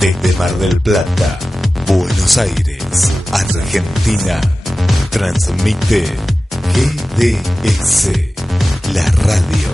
Desde Mar del Plata, Buenos Aires, Argentina, transmite GDS, la radio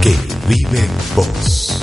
que vive en vos.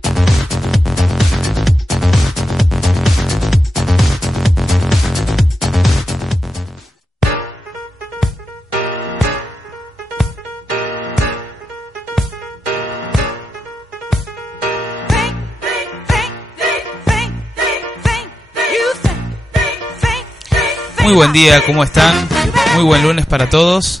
Muy buen día, ¿cómo están? Muy buen lunes para todos.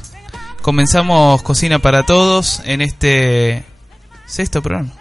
Comenzamos Cocina para Todos en este sexto programa.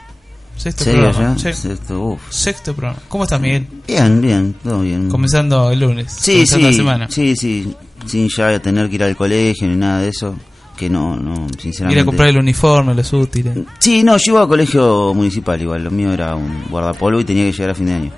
Sexto ¿Serio programa. ya? Sí, Sexto, uf. Sexto programa. ¿Cómo estás, Miguel? Bien, bien, todo bien. Comenzando el lunes. sí, comenzando sí, la semana. sí, sí, sin ya tener que ir al colegio ni nada de eso, que no, no, sinceramente. Ir a comprar el uniforme, los útiles. Sí, no, yo iba a colegio municipal igual, lo mío era un guardapolvo y tenía que llegar a fin de año.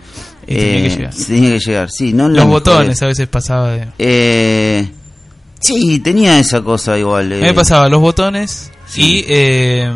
Y tenía que llegar. Tenía que llegar, sí, no en Los botones mejores. a veces pasaba de... Eh, sí, tenía esa cosa igual. A eh. mí me pasaba los botones Sí. y eh,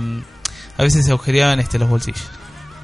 a veces se agujereaban este, los bolsillos.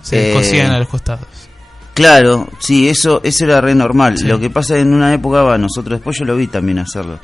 Se Eh, cosían a los costados. Claro, sí, eso, eso era re normal. Sí. Lo que pasa en una época, va, nosotros después yo lo vi también hacerlo.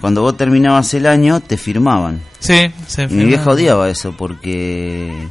Cuando vos terminabas el año, te firmaban. Sí, se Mi firmaba. vieja odiaba eso porque...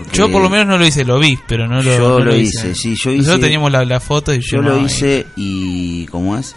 porque Yo por lo menos no lo hice, lo vi, pero no lo, Yo no lo hice, sí, yo Nosotros hice- teníamos la, la foto y Yo firmaba lo hice y... ¿Cómo es?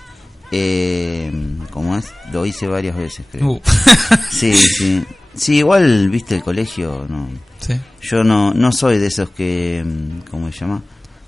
Eh, ¿Cómo es? Lo hice varias veces, creo. Uh, Sí, sí. Sí, igual, viste, el colegio, no... sí. Yo no, no soy de esos que, mm, ¿cómo se llama?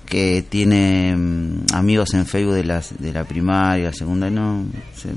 Que tiene mm, amigos en Facebook de, las, de la primaria, segunda, no. se-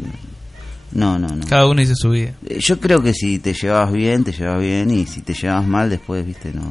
No, no, no. Cada uno hizo su vida. Eh, Yo creo que si te llevabas bien, te llevabas bien, y si te llevabas mal, después, viste, no.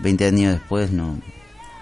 20 años después, no.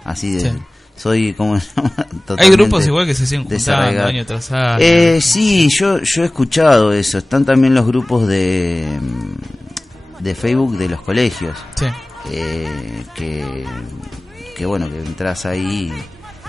Así de. Sí. Soy como. Hay grupos igual que se siguen juntando año tras año. Eh, sí, yo, yo he escuchado eso. Están también los grupos de, mm, de Facebook de los colegios Sí. eh, que, que bueno que entras ahí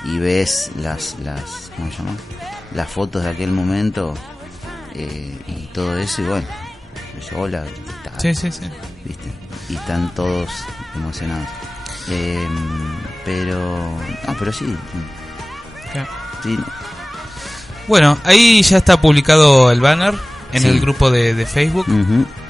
y ves las las ¿cómo se llama? las fotos de aquel momento eh, y todo eso y bueno yo, hola sí, sí, sí. ¿viste? y están todos emocionados Eh, pero ah pero sí sí Bueno, ahí ya está publicado el banner en Sí. el grupo de, de Facebook,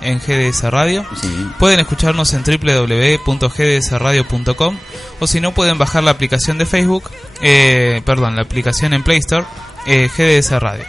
en GDS Radio. sí Pueden escucharnos en www.gdsradio.com o si no pueden bajar la aplicación de Facebook, eh, perdón, la aplicación en Play Store, eh, GDS Radio.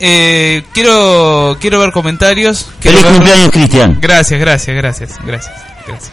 Eh, quiero quiero ver comentarios. Quiero feliz ver- cumpleaños Cristian Gracias, gracias, gracias, gracias, gracias.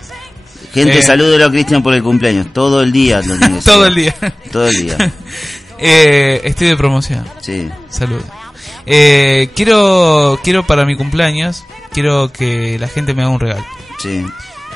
gente Eh. salúdelo a Cristian por el cumpleaños todo el día lo Todo el día. todo el día Eh, estoy de promoción. sí Salud. Eh, quiero quiero para mi cumpleaños quiero que la gente me haga un regalo. sí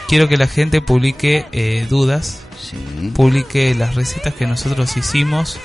Quiero que la gente publique eh, dudas, sí publique las recetas que nosotros hicimos,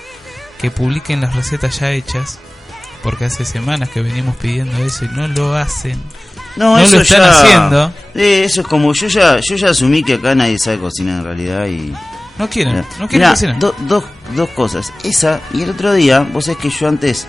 que publiquen las recetas ya hechas, porque hace semanas que venimos pidiendo eso y no lo hacen. No, No eso lo están ya- haciendo. Eh, eso es como yo ya yo ya asumí que acá nadie sabe cocinar en realidad y No quieren, Mirá, no quieren mirá, cocinar. do- dos, dos cosas. Esa y el otro día, vos sabés que yo antes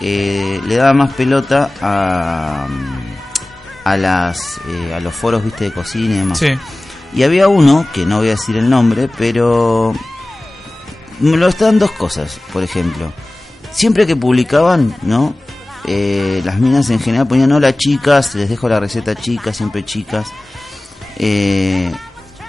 eh, le daba más pelota a a las eh, a los foros, viste, de cocina y demás. Sí, Y había uno que no voy a decir el nombre, pero me lo estaban dos cosas, por ejemplo. Siempre que publicaban, ¿no? Eh, las minas en general ponían hola chicas, les dejo la receta chicas, siempre chicas. Eh,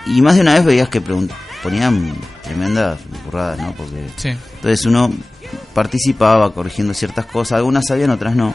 y más de una vez veías que ponían tremendas burradas, ¿no? Porque sí. entonces uno participaba corrigiendo ciertas cosas, algunas sabían, otras no.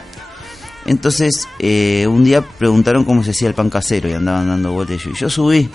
Entonces, eh, un día preguntaron cómo se hacía el pan casero y andaban dando vueltas. Y yo, yo subí,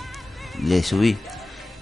le subí.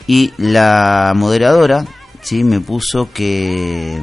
Y la moderadora, sí, me puso que,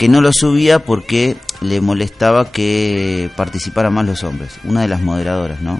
que no lo subía porque le molestaba que participaran más los hombres. Una de las moderadoras, ¿no?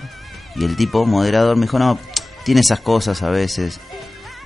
Y el tipo moderador me dijo, no, tiene esas cosas a veces.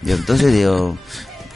Digo, entonces digo,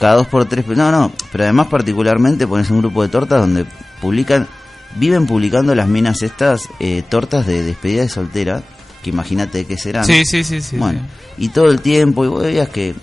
cada dos por tres, no, no, pero además particularmente pones un grupo de tortas donde publican, viven publicando las minas estas eh, tortas de despedida de soltera, que imagínate qué serán. Sí, sí, sí, sí. bueno, sí. y todo el tiempo, y vos veías que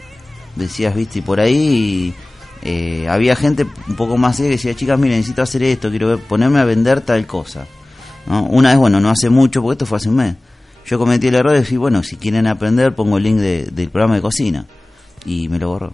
decías, viste, y por ahí eh, había gente un poco más seria que decía, chicas, miren, necesito hacer esto, quiero ver- ponerme a vender tal cosa. ¿no? Una vez, bueno, no hace mucho, porque esto fue hace un mes, yo cometí el error de decir, bueno, si quieren aprender, pongo el link de- del programa de cocina. Y me lo borró.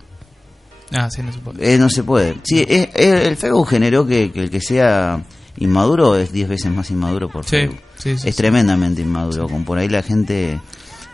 Ah, sí, no se puede. Eh, no se puede. Sí, es- es- el Facebook generó que, que el que sea inmaduro es 10 veces más inmaduro por Sí, Facebook. sí, sí, es tremendamente inmaduro. Como por ahí la gente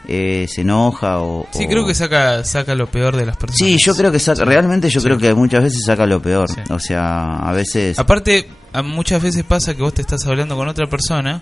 eh, se enoja o... Sí, o- creo que saca, saca lo peor de las personas. Sí, yo creo que saca, realmente yo Sí. creo que muchas veces saca lo peor. Sí. O sea, a veces... Aparte, a- muchas veces pasa que vos te estás hablando con otra persona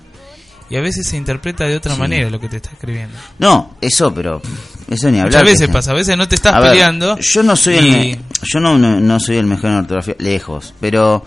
y a veces se interpreta de otra Sí. manera lo que te está escribiendo. No, eso, pero eso ni hablar. Que veces pasa, a veces no te estás A ver, peleando. Yo no soy el y- yo no, no, no soy el mejor en ortografía, lejos, pero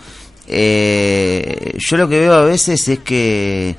eh, yo lo que veo a veces es que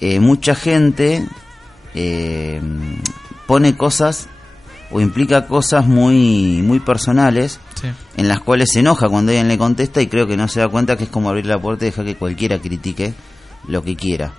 eh, mucha gente eh, pone cosas o implica cosas muy muy personales Sí. en las cuales se enoja cuando alguien le contesta y creo que no se da cuenta que es como abrir la puerta y dejar que cualquiera critique lo que quiera.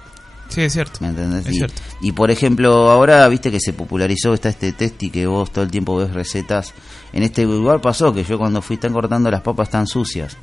Sí, es cierto. ¿Me entendés? Es y, cierto. y, por ejemplo, ahora viste que se popularizó, está este test y que vos todo el tiempo ves recetas. En este lugar pasó que yo cuando fui están cortando las papas tan sucias.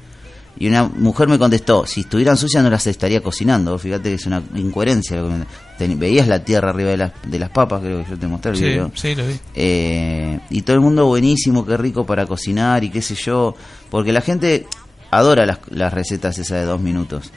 Y una mujer me contestó, si estuvieran sucias no las estaría cocinando. Fíjate que es una incoherencia. lo que me- ten- veías la tierra arriba de las, de las papas, creo que yo te mostré el Sí, video. sí, lo vi. Eh, y todo el mundo buenísimo, qué rico para cocinar y qué sé yo, porque la gente adora las, las recetas esas de dos minutos.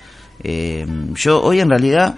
Eh, yo hoy en realidad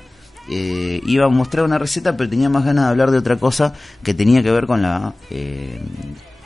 eh, iba a mostrar una receta, pero tenía más ganas de hablar de otra cosa que tenía que ver con la eh,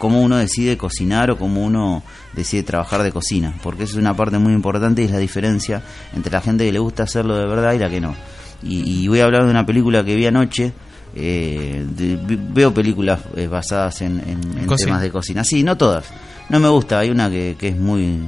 cómo uno decide cocinar o cómo uno decide trabajar de cocina, porque eso es una parte muy importante y es la diferencia entre la gente que le gusta hacerlo de verdad y la que no. Y, y voy a hablar de una película que vi anoche. eh, de- veo películas eh, basadas en, en- en Cocina. temas de cocina. Sí, no todas. No me gusta. Hay una que, que es muy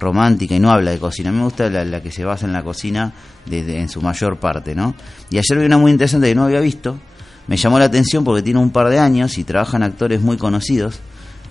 romántica y no habla de cocina. Me gusta la, la que se basa en la cocina de- de- en su mayor parte, ¿no? Y ayer vi una muy interesante que no había visto. Me llamó la atención porque tiene un par de años y trabajan actores muy conocidos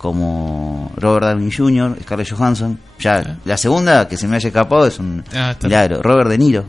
como Robert Downey Jr., Scarlett Johansson. Ya, Ah. la segunda que se me haya escapado es un Ah, milagro. Robert De Niro.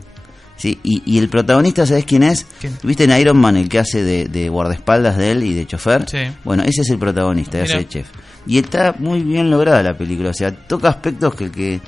Sí, y, y el protagonista, ¿sabes quién es? ¿Quién? ¿Viste en Iron Man el que hace de, de guardaespaldas de él y de chofer? Sí. Bueno, ese es el protagonista, ese chef. Y está muy bien lograda la película, o sea, toca aspectos que el que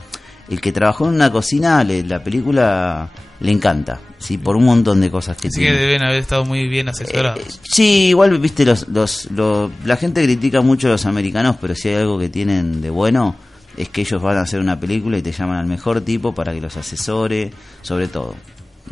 el que trabajó en una cocina, le- la película le encanta, sí, por un montón de cosas que Así que tiene. deben haber estado muy bien asesorados. Eh, sí, igual, viste, los, los, lo- la gente critica mucho a los americanos, pero si hay algo que tienen de bueno, es que ellos van a hacer una película y te llaman al mejor tipo para que los asesore, sobre todo.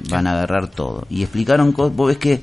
Van a agarrar todo. Y explicaron cosas, vos ves que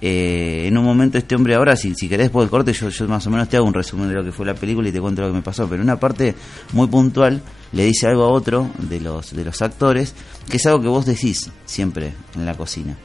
eh, en un momento este hombre ahora, si, si querés por el corte, yo, yo más o menos te hago un resumen de lo que fue la película y te cuento lo que me pasó, pero una parte muy puntual le dice algo a otro de los, de los actores, que es algo que vos decís siempre en la cocina.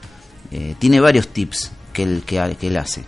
Eh, tiene varios tips que él, que, que él hace.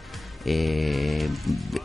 Eh,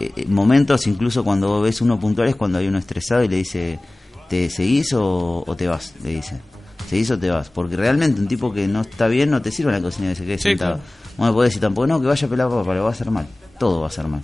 eh, momentos incluso cuando vos ves uno puntual es cuando hay uno estresado y le dice, ¿te seguís o, o te vas? Le dice. ¿Seguís o te vas? Porque realmente un tipo que no está bien no te sirve en la cocina que se quede Sí, sentado. claro. Bueno, podés decir tampoco, no, que vaya a pelar papa, lo va a hacer mal. Todo va a ser mal.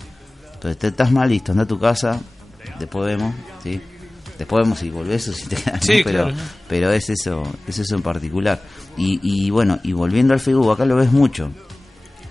Entonces te estás mal, listo, anda a tu casa, después vemos, ¿sí? Después vemos si volvés o si te quedas, ¿no? Sí, pero, claro. pero es eso, es eso en particular. Y, y bueno, y volviendo al Facebook, acá lo ves mucho.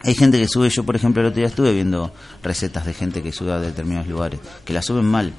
Hay gente que sube, yo por ejemplo el otro día estuve viendo recetas de gente que sube a determinados lugares, que la suben mal.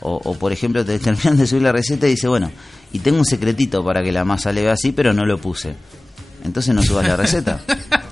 O, o, por ejemplo te terminan de subir la receta y dice, bueno, y tengo un secretito para que la masa le vea así, pero no lo puse. Entonces no subas la receta.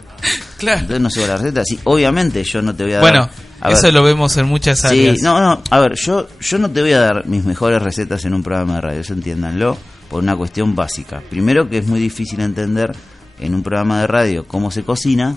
Claro. Entonces no subas la receta. Sí, obviamente yo no te voy a dar... Bueno, eso ver, lo vemos en muchas Sí, áreas. no, no, a ver, yo, yo no te voy a dar mis mejores recetas en un programa de radio, eso entiéndanlo, por una cuestión básica. Primero, que es muy difícil entender en un programa de radio cómo se cocina,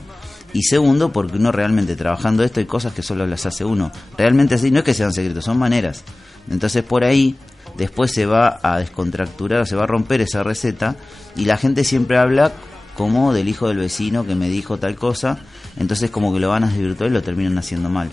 y segundo, porque uno realmente trabajando esto hay cosas que solo las hace uno. Realmente así, no es que sean secretos, son maneras. Entonces por ahí después se va a descontracturar, se va a romper esa receta, y la gente siempre habla como del hijo del vecino que me dijo tal cosa, entonces como que lo van a desvirtuar y lo terminan haciendo mal.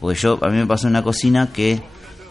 Porque yo, a mí me pasó en una cocina que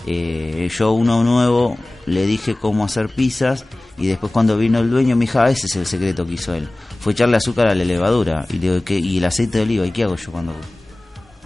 eh, yo uno nuevo le dije cómo hacer pizzas y después cuando vino el dueño me dijo, ah, ese es el secreto que hizo él. Fue echarle azúcar a la levadura y, le digo, ¿qué? y el aceite de oliva, ¿y qué hago yo cuando...?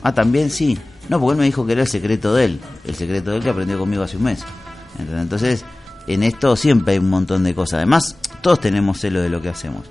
Ah, también sí. No, porque él me dijo que era el secreto de él, el secreto de él que aprendió conmigo hace un mes. Entonces, en esto siempre hay un montón de cosas. Además, todos tenemos celo de lo que hacemos.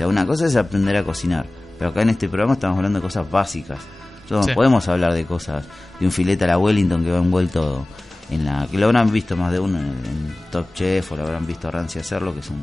Sea, una cosa es aprender a cocinar, pero acá en este programa estamos hablando de cosas básicas. Nosotros Sí. podemos hablar de cosas, de un filete a la Wellington que va envuelto en la... que lo habrán visto más de uno en, en Top Chef o lo habrán visto a Rancy hacerlo, que es, un,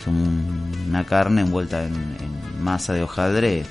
es un- una carne envuelta en, en masa de hojaldre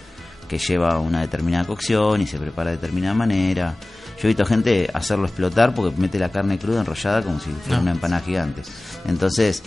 que lleva una determinada cocción y se prepara de determinada manera. Yo he visto gente hacerlo explotar porque mete la carne cruda enrollada como si fuera No. una empanada gigante. Entonces,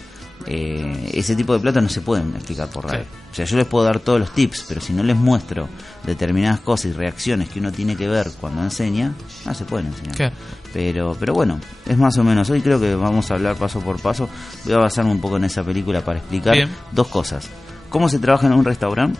eh, ese tipo de platos no se pueden explicar por radio. O sea, yo les puedo dar todos los tips, pero si no les muestro determinadas cosas y reacciones que uno tiene que ver cuando enseña, no se pueden enseñar. Pero, pero bueno, es más o menos. Hoy creo que vamos a hablar paso por paso. Voy a basarme un poco en esa película para explicar Bien. dos cosas. Cómo se trabaja en un restaurante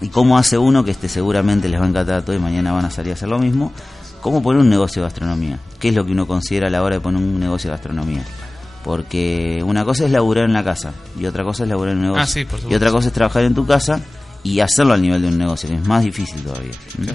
y cómo hace uno, que este seguramente les va a encantar a todos y mañana van a salir a hacer lo mismo, cómo poner un negocio de gastronomía. ¿Qué es lo que uno considera a la hora de poner un negocio de gastronomía? Porque una cosa es laburar en la casa y otra cosa es laburar en un negocio. Ah, sí, por y otra cosa es trabajar en tu casa y hacerlo al nivel de un negocio, que es más difícil todavía. ¿Mm?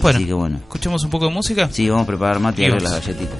Bueno, Así que bueno. escuchemos un poco de música. Sí, vamos a preparar mate y las galletitas.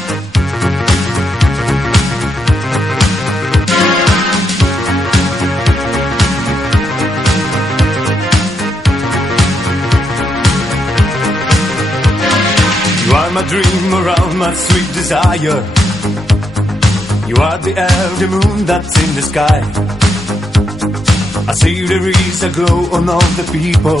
People.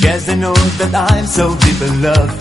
Yes, they know that I'm so deep in love.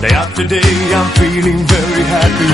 Day after day, I'm feeling very happy.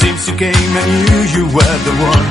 Since you came, I knew you were the one.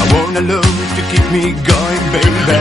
I want a love to keep me going, baby.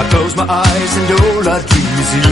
I close my eyes and all I dream is you.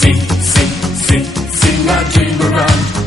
Sing, sing, sing, sing my dream around.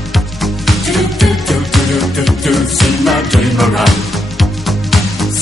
Sing my dream around.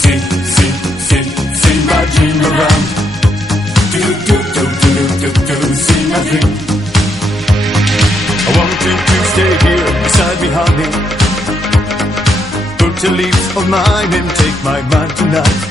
Sing, sing, sing, sing my dream around. Do, do, do, do, do, do, do, my dream. I want to stay here beside me, honey. Put your lips on mine and take my mind tonight.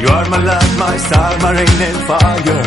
You are my light, my star, my rain and fire.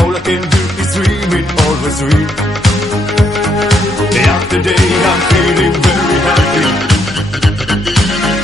All I can do is dream it, always dream. After day, I'm feeling very happy.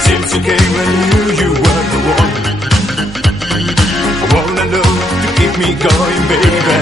Since you came, I knew you were the one. I wanna know to keep me going, baby.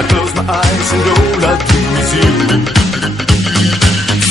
I close my eyes and all I dream is you.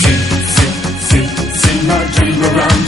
Sing, sing, sing, sing my dream around.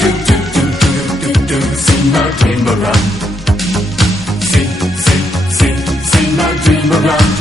Do, do, do, do, do, do, sing my dream around. Sing, sing, sing, sing my dream around.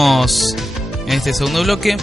Continuamos en este segundo bloque.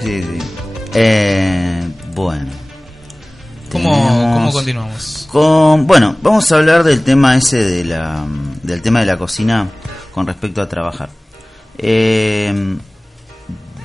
Sí, sí. Eh, bueno. ¿Cómo, ¿Cómo continuamos? Con, bueno, vamos a hablar del tema ese de la, del tema de la cocina con respecto a trabajar. Eh,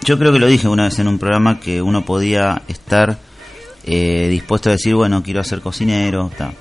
yo creo que lo dije una vez en un programa que uno podía estar eh, dispuesto a decir, bueno, quiero ser cocinero. ta.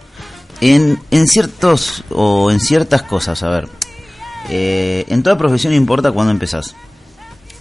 En, en ciertos o en ciertas cosas, a ver, eh, en toda profesión importa cuándo empezás.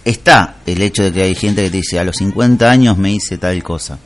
Está el hecho de que hay gente que te dice, a los 50 años me hice tal cosa.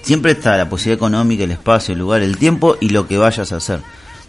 Siempre está la posibilidad económica, el espacio, el lugar, el tiempo y lo que vayas a hacer.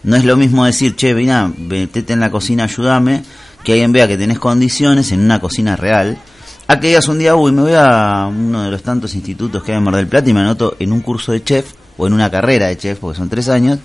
No es lo mismo decir, che, vina, metete en la cocina, ayúdame, que alguien vea que tenés condiciones en una cocina real, a que digas un día, uy, me voy a uno de los tantos institutos que hay en Mar del Plata y me anoto en un curso de chef o en una carrera de chef, porque son tres años,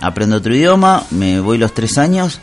aprendo otro idioma, me voy los tres años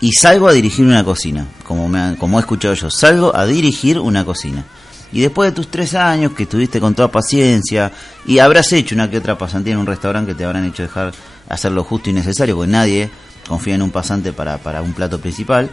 y salgo a dirigir una cocina, como, me como he escuchado yo, salgo a dirigir una cocina. Y después de tus tres años que estuviste con toda paciencia y habrás hecho una que otra pasantía en un restaurante que te habrán hecho dejar hacer lo justo y necesario, porque nadie confía en un pasante para, para un plato principal,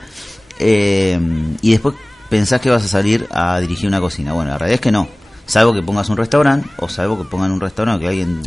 eh, y después pensás que vas a salir a dirigir una cocina. Bueno, la realidad es que no, salvo que pongas un restaurante o salvo que pongan un restaurante que alguien.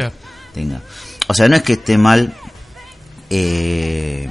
Tenga. O sea, no es que esté mal eh,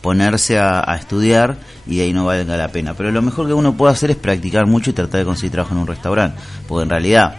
ponerse a, a estudiar y de ahí no valga la pena. Pero lo mejor que uno puede hacer es practicar mucho y tratar de conseguir trabajo en un restaurante. Porque en realidad,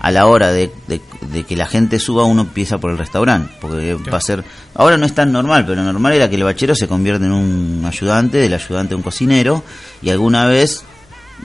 a la hora de, de- de que la gente suba, uno empieza por el restaurante. Porque va a ser. Ahora no es tan normal, pero lo normal era que el bachero se convierta en un ayudante, del ayudante a un cocinero, y alguna vez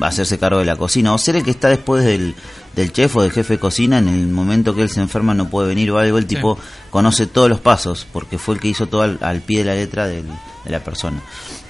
va a hacerse cargo de la cocina. O ser el que está después del, del chef o del jefe de cocina, en el momento que él se enferma no puede venir o algo, el Sí. tipo conoce todos los pasos, porque fue el que hizo todo al, al pie de la letra del- de la persona.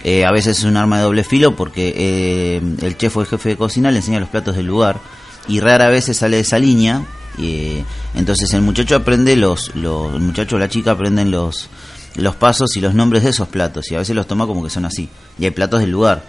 Eh, a veces es un arma de doble filo porque eh, el chef o el jefe de cocina le enseña los platos del lugar y rara vez se sale de esa línea. y, eh, entonces el muchacho aprende los, los el muchacho o la chica aprenden los los pasos y los nombres de esos platos y a veces los toma como que son así y hay platos del lugar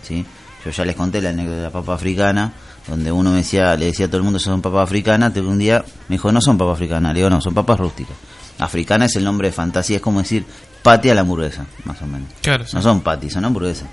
¿sí? yo ya les conté la anécdota de la papa africana donde uno me decía le decía a todo el mundo son papas africanas un día me dijo no son papas africanas le digo no son papas rústicas africana es el nombre de fantasía es como decir pati a la hamburguesa más o menos Claro, sí. no son patis, son hamburguesas.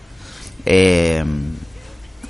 Eh,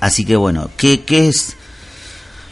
así que bueno, ¿qué, ¿qué es?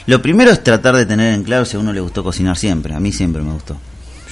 Lo primero es tratar de tener en claro si a uno le gustó cocinar siempre. A mí siempre me gustó.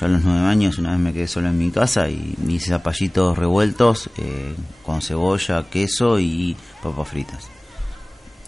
Yo a los nueve años una vez me quedé solo en mi casa y hice zapallitos revueltos eh, con cebolla, queso y papas fritas.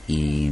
Y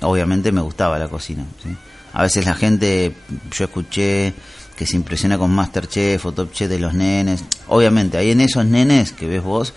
obviamente me gustaba la cocina. ¿sí? A veces la gente, yo escuché que se impresiona con Masterchef o Top Chef de los nenes. Obviamente, ahí en esos nenes que ves vos,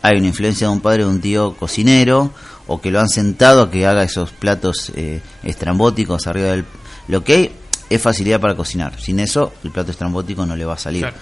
hay una influencia de un padre o de un tío cocinero o que lo han sentado a que haga esos platos eh, estrambóticos arriba del... Lo que hay es facilidad para cocinar. Sin eso, el plato estrambótico no le va a salir. Claro.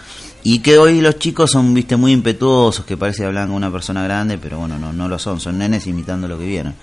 Y que hoy los chicos son, viste, muy impetuosos, que parece que hablan con una persona grande, pero bueno, no, no lo son, son nenes imitando lo que vieron.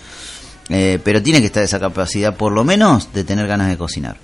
Eh, pero tiene que estar esa capacidad, por lo menos, de tener ganas de cocinar.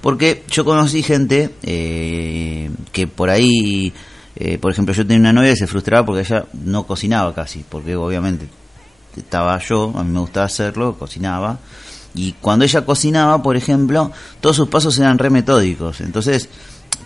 Porque yo conocí gente eh, que por ahí, eh, por ejemplo, yo tenía una novia que se frustraba porque ella no cocinaba casi, porque obviamente estaba yo, a mí me gustaba hacerlo, cocinaba. Y cuando ella cocinaba, por ejemplo, todos sus pasos eran re metódicos. Entonces,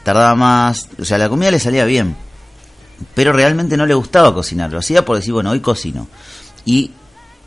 tardaba más, o sea, la comida le salía bien. Pero realmente no le gustaba cocinar. Lo hacía por decir, bueno, hoy cocino. Y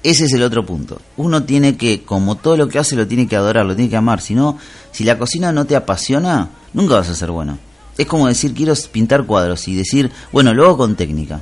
ese es el otro punto. Uno tiene que, como todo lo que hace, lo tiene que adorar, lo tiene que amar. Si no, si la cocina no te apasiona, nunca vas a ser bueno. Es como decir, quiero pintar cuadros y decir, bueno, lo hago con técnica.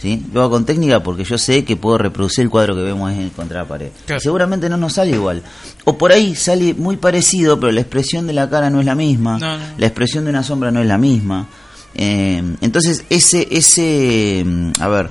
¿Sí? Lo hago con técnica porque yo sé que puedo reproducir el cuadro que vemos ahí contra la pared. Claro. Seguramente no nos sale igual. O por ahí sale muy parecido, pero la expresión de la cara no es la misma. No, no. La expresión de una sombra no es la misma. Eh, entonces, ese, ese, mm, a ver,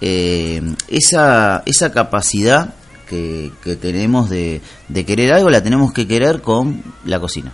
eh, esa, esa capacidad que, que tenemos de, de querer algo, la tenemos que querer con la cocina.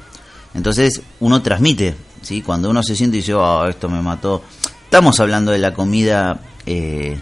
Entonces, uno transmite, ¿sí? Cuando uno se siente y dice, oh, esto me mató. Estamos hablando de la comida eh,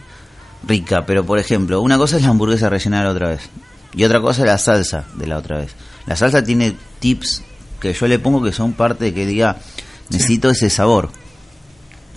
rica, pero por ejemplo, una cosa es la hamburguesa rellena de la otra vez. Y otra cosa es la salsa de la otra vez. La salsa tiene tips que yo le pongo que son parte de que diga, necesito ese sabor.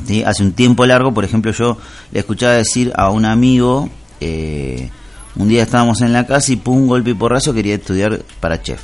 ¿Sí? Hace un tiempo largo, por ejemplo, yo le escuchaba decir a un amigo, eh, un día estábamos en la casa y pum, golpe y porrazo quería estudiar para chef.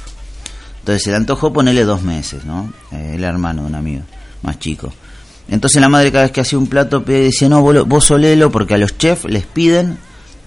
Entonces se le antojó ponerle dos meses, ¿no? Eh, el hermano de un amigo, más chico. Entonces la madre cada vez que hacía un plato decía, no, vos, vos solelo porque a los chefs les piden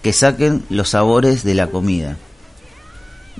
que saquen los sabores de la comida.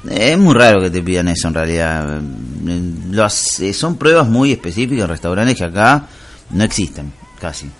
Es muy raro que te pidan eso en realidad. Eh, hace- son pruebas muy específicas en restaurantes que acá no existen, casi.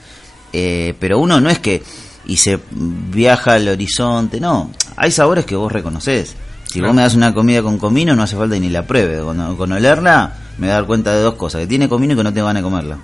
Eh, pero uno no es que y se viaja al horizonte, no. Hay sabores que vos reconoces. Si Claro. vos me das una comida con comino, no hace falta ni la pruebe. Con, con olerla, me voy a dar cuenta de dos cosas: que tiene comino y que no tengo ganas de comerla.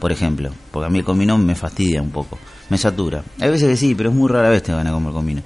Por ejemplo, porque a mí el comino me fastidia un poco, me satura. Hay veces que sí, pero es muy rara vez tengo ganas de comer comino.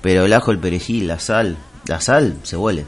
Pero el ajo, el perejil, la sal, la sal se huele.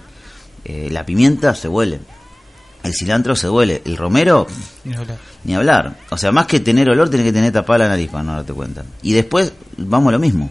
Eh, la pimienta se huele. El cilantro se huele. El romero, Ni hablar. ni hablar. O sea, más que tener olor, tiene que tener tapada la nariz para no darte cuenta. Y después, vamos a lo mismo.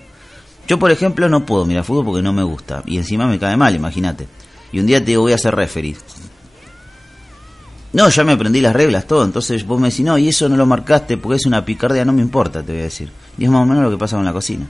Yo, por ejemplo, no puedo mirar fútbol porque no me gusta. Y encima me cae mal, imagínate. Y un día te digo, voy a hacer referee. No, ya me aprendí las reglas, todo. Entonces vos me decís, no, y eso no lo marcaste porque es una picardía, no me importa, te voy a decir. Y es más o menos lo que pasa con la cocina.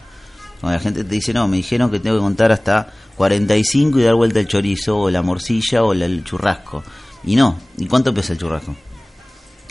Cuando la gente te dice, no, me dijeron que tengo que contar hasta 45 y dar vuelta el chorizo, o la morcilla, o el churrasco. Y no, ¿y cuánto pesa el churrasco?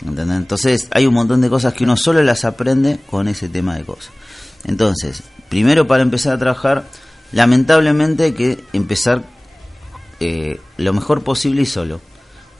Entonces hay un montón de cosas que uno solo las aprende con ese tema de cosas. Entonces, primero para empezar a trabajar, lamentablemente hay que empezar eh, lo mejor posible y solo,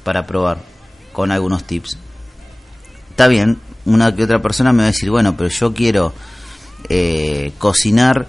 para probar, con algunos tips. Está bien, una que otra persona me va a decir, bueno, pero yo quiero eh, cocinar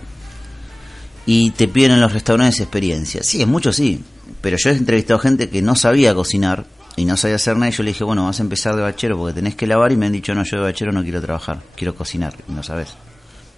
y te piden en los restaurantes experiencia. Sí, es mucho sí, pero yo he entrevistado gente que no sabía cocinar y no sabía hacer nada y yo le dije, bueno, vas a empezar de bachero porque tenés que lavar y me han dicho, no, yo de bachero no quiero trabajar, quiero cocinar, y no sabes.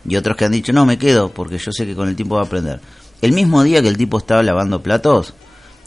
Y otros que han dicho, no, me quedo porque yo sé que con el tiempo va a aprender. El mismo día que el tipo estaba lavando platos,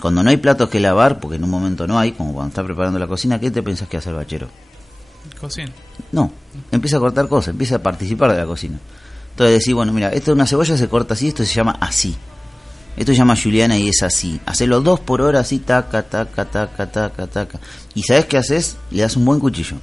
cuando no hay platos que lavar, porque en un momento no hay, como cuando está preparando la cocina, ¿qué te pensás que hace el bachero? Cocina. No, empieza a cortar cosas, empieza a participar de la cocina. Entonces decís, bueno, mira, esto de una cebolla se corta así, esto se llama así. Esto se llama Juliana y es así. Hacelo dos por hora así, taca, taca, taca, taca, taca. Y sabes qué haces? Le das un buen cuchillo.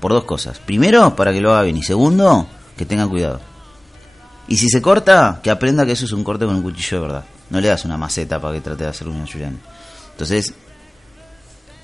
Por dos cosas. Primero, para que lo haga bien. Y segundo, que tenga cuidado. Y si se corta, que aprenda que eso es un corte con un cuchillo de verdad. No le das una maceta para que trate de hacer una Juliana. Entonces,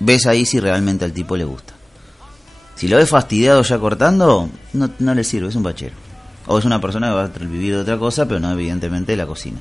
ves ahí si realmente al tipo le gusta. Si lo ves fastidiado ya cortando, no, no le sirve, es un bachero. O es una persona que va a vivir de otra cosa, pero no evidentemente de la cocina.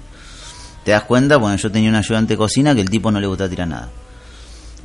Te das cuenta, bueno, yo tenía un ayudante de cocina que el tipo no le gusta tirar nada.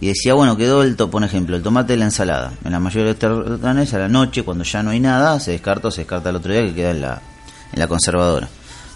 Y decía, bueno, quedó el, por ejemplo, el tomate de la ensalada. En la mayoría de los restaurantes, a la noche, cuando ya no hay nada, se descarta o se descarta el otro día que queda en la, en la conservadora.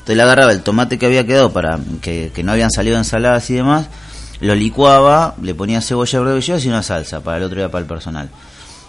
Entonces le agarraba el tomate que había quedado para que, no habían salido ensaladas y demás, lo licuaba, le ponía cebolla verdellas y una salsa para el otro día para el personal.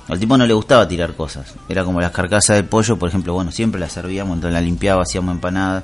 Al tipo no le gustaba tirar cosas. Era como las carcasas del pollo, por ejemplo, bueno, siempre las servíamos, entonces la limpiaba, hacíamos empanadas.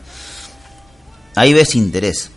Ahí ves interés,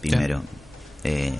primero. Eh,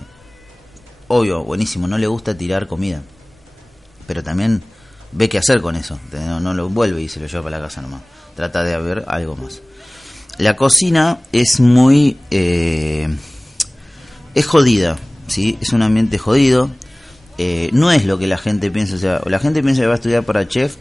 obvio, buenísimo, no le gusta tirar comida. Pero también ve qué hacer con eso. No, no lo vuelve y se lo lleva para la casa nomás. Trata de haber algo más. La cocina es muy... eh, es jodida, ¿sí? Es un ambiente jodido. Eh, no es lo que la gente piensa. O sea, la gente piensa que va a estudiar para chef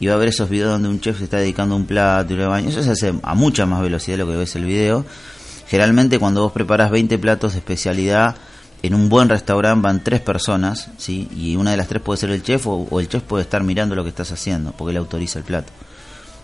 y va a ver esos videos donde un chef se está dedicando a un plato y lo baño. Eso se hace a mucha más velocidad de lo que ves el video. Generalmente cuando vos preparas 20 platos de especialidad en un buen restaurante van tres personas, ¿sí? Y una de las tres puede ser el chef o, o el chef puede estar mirando lo que estás haciendo porque le autoriza el plato.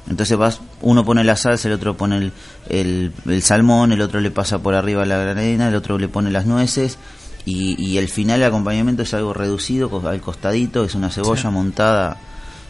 Entonces vas, uno pone la salsa, el otro pone el, el, el salmón, el otro le pasa por arriba la granadina, el otro le pone las nueces y, y el final el acompañamiento es algo reducido al costadito, es una cebolla Sí. montada,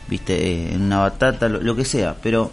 viste, en una batata, lo, lo que sea, pero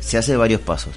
se hace de varios pasos.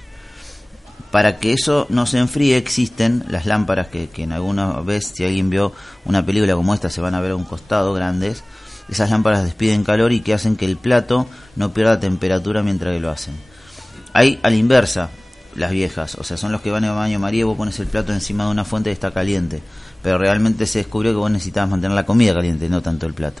Para que eso no se enfríe existen las lámparas que, en alguna vez, si alguien vio una película como esta, se van a ver a un costado grandes. Esas lámparas despiden calor y que hacen que el plato no pierda temperatura mientras que lo hacen. Hay a la inversa las viejas, o sea, son los que van al baño María, vos pones el plato encima de una fuente y está caliente, pero realmente se descubrió que vos necesitabas mantener la comida caliente, no tanto el plato.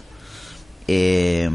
Eh,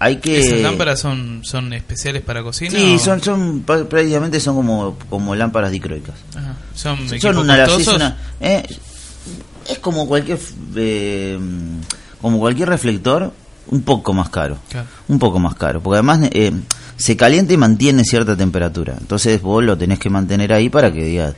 hay que ¿Esas lámparas son, son especiales para cocina? Sí, o- son, son prácticamente son como, como lámparas dicroicas. Ajá. Son, Son una, sí, una- eh, es como cualquier eh, como cualquier reflector, un poco más caro. Claro. Un poco más caro, porque además eh, se calienta y mantiene cierta temperatura. Entonces vos lo tenés que mantener ahí para que digas.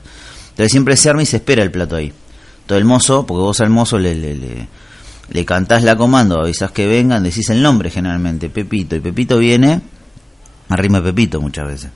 Entonces siempre se arma y se espera el plato ahí. Todo el mozo, porque vos al mozo le, le, le, le cantás la comando, avisás que vengan, decís el nombre generalmente, Pepito, y Pepito viene a ritmo de Pepito muchas veces.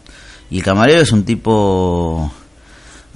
Y el camarero es un tipo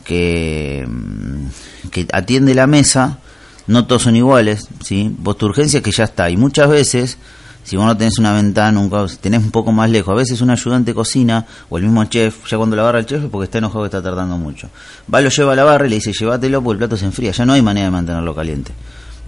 que, mm, que atiende la mesa, no todos son iguales, ¿sí? Vos tu urgencia es que ya está, y muchas veces, si vos no tenés una ventana, un, si tenés un poco más lejos, a veces un ayudante cocina, o el mismo chef, ya cuando la agarra el chef es porque está enojado que está tardando mucho. Va, lo lleva a la barra y le dice, llévatelo porque el plato se enfría, ya no hay manera de mantenerlo caliente.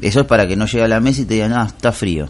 Eso es para que no llegue a la mesa y te digan, ah, está frío.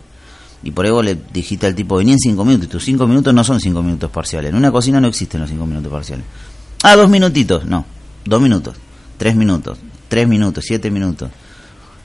Y por ahí vos le dijiste al tipo, venía en cinco minutos, y tus cinco minutos no son cinco minutos parciales. En una cocina no existen los cinco minutos parciales. Ah, dos minutitos, no, dos minutos, tres minutos, tres minutos, siete minutos.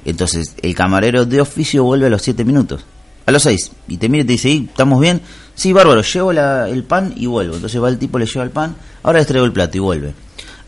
Entonces, el camarero de oficio vuelve a los siete minutos, a los seis, y te mira y te dice, "¿Y, ¿estamos bien? Sí, bárbaro, llevo el pan y vuelvo. Entonces va el tipo, le lleva el pan, ahora les traigo el plato y vuelve.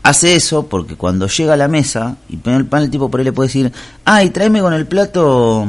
Hace eso porque cuando llega a la mesa y pone el pan, el tipo por ahí le puede decir, ay, tráeme con el plato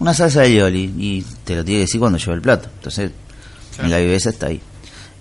una salsa de yoli. Y te lo tiene que decir cuando lleva el plato. Entonces, en la viveza está ahí.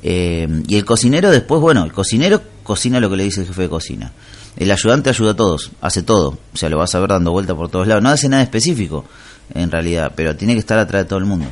Eh, y el cocinero después, bueno, el cocinero cocina lo que le dice el jefe de cocina. El ayudante ayuda a todos, hace todo. O sea, lo vas a ver dando vuelta por todos lados. No hace nada específico, en realidad, pero tiene que estar atrás de todo el mundo.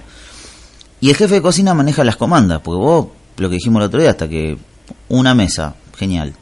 Y el jefe de cocina maneja las comandas, porque vos, lo que dijimos el otro día, hasta que una mesa, genial.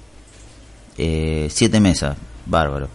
Eh, siete mesas, bárbaro.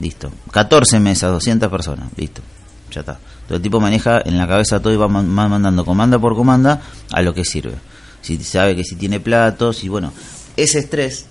Listo. 14 mesas, 200 personas, listo. Ya está. El tipo maneja en la cabeza todo y va mandando comanda por comanda a lo que sirve. Si sabe que si tiene platos y bueno, ese estrés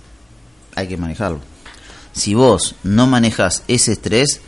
hay que manejarlo. Si vos no manejas ese estrés,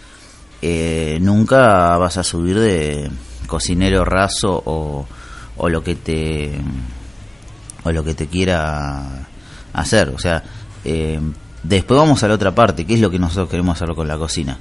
eh, nunca vas a subir de cocinero raso o, o lo que te o lo que te quiera hacer. O sea, eh, después vamos a la otra parte, que es lo que nosotros queremos hacer con la cocina.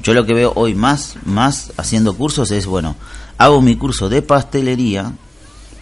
Yo lo que veo hoy más, más haciendo cursos es, bueno, hago mi curso de pastelería,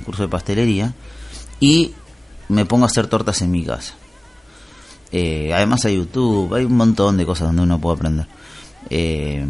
curso de pastelería, y me pongo a hacer tortas en mi casa. Eh, además hay YouTube, hay un montón de cosas donde uno puede aprender. Eh,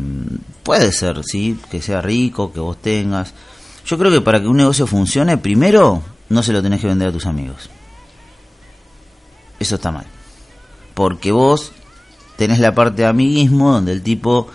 puede ser, sí, que sea rico, que vos tengas. Yo creo que para que un negocio funcione, primero no se lo tenés que vender a tus amigos. Eso está mal. Porque vos tenés la parte de amiguismo donde el tipo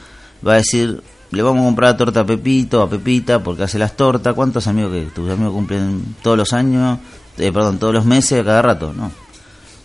va a decir, le vamos a comprar torta a Pepito, a Pepita, porque hace las tortas. ¿Cuántos amigos que tus amigos cumplen todos los años? Eh, perdón, todos los meses, a cada rato, ¿no?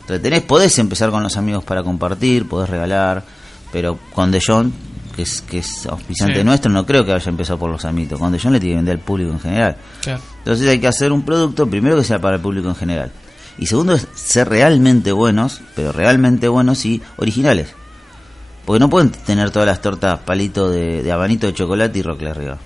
Entonces tenés, podés empezar con los amigos para compartir, podés regalar, pero con De Jong, que es, que es auspiciante Sí. nuestro, no creo que haya empezado por los amigos. Con De Jong le tiene que vender al público en general. Claro. Entonces hay que hacer un producto, primero que sea para el público en general. Y segundo es ser realmente buenos, pero realmente buenos y originales. Porque no pueden tener todas las tortas palito de, de abanito de chocolate y rocle arriba.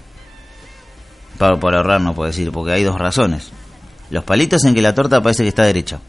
Para, ahorrar no puedo decir, porque hay dos razones. Los palitos en que la torta parece que está derecha.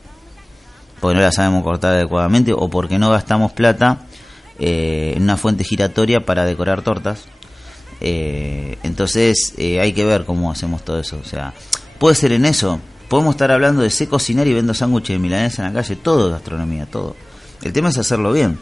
Porque no la sabemos cortar adecuadamente o porque no gastamos plata eh, en una fuente giratoria para decorar tortas. Eh, entonces eh, hay que ver cómo hacemos todo eso. O sea, puede ser en eso. Podemos estar hablando de sé cocinar y vendo sándwiches de milanesa en la calle. Todo es gastronomía, todo. El tema es hacerlo bien.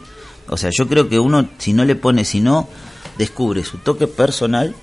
O sea, yo creo que uno, si no le pone, si no descubre su toque personal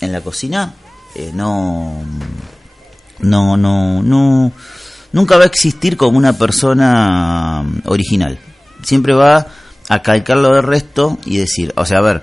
en la cocina, eh, no, no, no, no, nunca va a existir como una persona mm, original. Siempre va a calcar lo del resto y decir, o sea, a ver,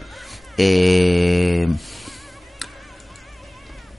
eh,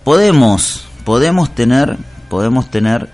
podemos, podemos tener, podemos tener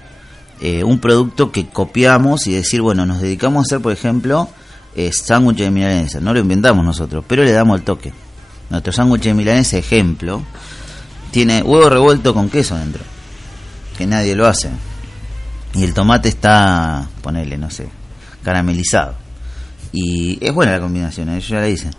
eh, un producto que copiamos y decir, bueno, nos dedicamos a hacer, por ejemplo, eh, sándwich de milanesa. No lo inventamos nosotros, pero le damos el toque. Nuestro sándwich de milanesa, ejemplo, tiene huevo revuelto con queso dentro, que nadie lo hace. Y el tomate está, ponele, no sé, caramelizado. Y es buena la combinación, ¿eh? yo ya la hice.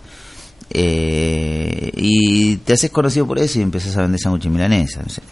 Eh, y te haces conocido por eso y empezás a vender sándwiches milanesa. No sé.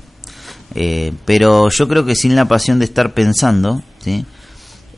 Eh, pero yo creo que sin la pasión de estar pensando, ¿sí?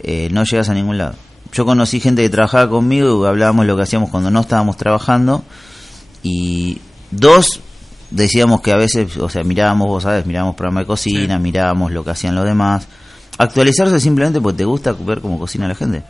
Eh, no llegas a ningún lado. Yo conocí gente que trabajaba conmigo y hablábamos de lo que hacíamos cuando no estábamos trabajando. Y dos, decíamos que a veces, o sea, mirábamos, vos sabes, mirábamos programa de cocina, mirábamos lo que hacían los demás. Actualizarse simplemente porque te gusta ver cómo cocina la gente.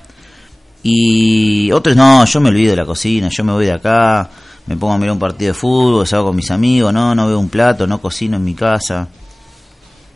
Y otros, no, yo me olvido de la cocina, yo me voy de acá, me pongo a mirar un partido de fútbol, salgo con mis amigos, no, no veo un plato, no cocino en mi casa.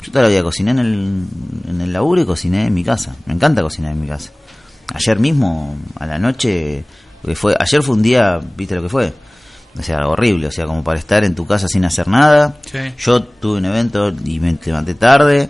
Yo toda la vida cociné en el, en el laburo y cociné en mi casa. Me encanta cocinar en mi casa. Ayer mismo, a la noche, que fue, ayer fue un día, viste lo que fue. O sea, horrible, o sea, como para estar en tu casa sin hacer nada. Sí. Yo tuve un evento y me levanté tarde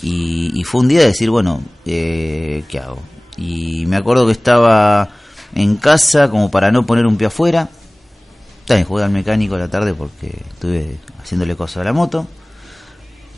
y, y fue un día de decir, bueno, eh, ¿qué hago? Y me acuerdo que estaba en casa como para no poner un pie afuera. También jugué al mecánico a la tarde porque estuve haciéndole cosas a la moto.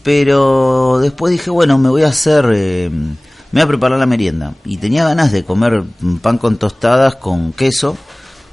Pero después dije, bueno, me voy a hacer, eh, me voy a preparar la merienda. Y tenía ganas de comer pan con tostadas con queso.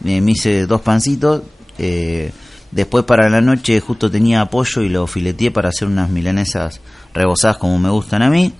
Eh, me hice dos pancitos. eh, después para la noche justo tenía pollo y lo fileteé para hacer unas milanesas rebozadas como me gustan a mí.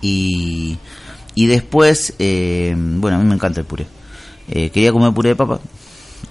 Y, y después, bueno, a mí me encanta el puré. Quería comer puré de papa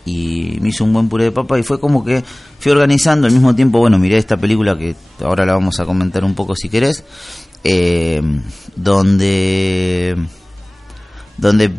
y me hizo un buen puré de papa y fue como que fui organizando al mismo tiempo, bueno, miré esta película que ahora la vamos a comentar un poco si querés, eh, donde donde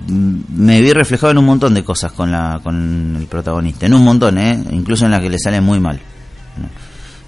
me vi reflejado en un montón de cosas con la con el protagonista, en un montón, eh, incluso en la que le sale muy mal.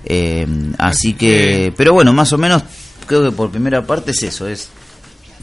Eh, así que, pero bueno, más o menos creo que por primera parte es eso, es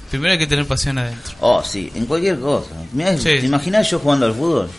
Primero hay que tener pasión adentro. Oh, sí, en cualquier cosa. Mirá, Sí. ¿Te imaginas yo jugando al fútbol?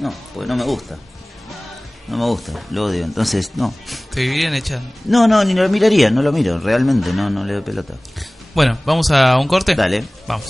No, porque no me gusta. No me gusta, lo odio. Entonces, no. Te vivirían echando. No, no, ni lo miraría, no lo miro. Realmente, no, no le doy pelota. Bueno, vamos a un corte. Dale. Vamos.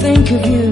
Think of you,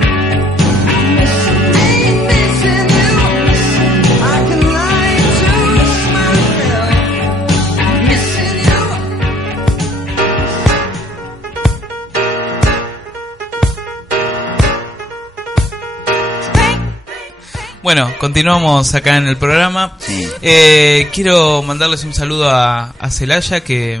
Bueno, continuamos acá en el programa. Sí. Eh, quiero mandarles un saludo a, a Celaya que,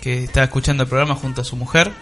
que está escuchando el programa junto a su mujer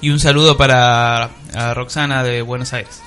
y un saludo para a Roxana de Buenos Aires.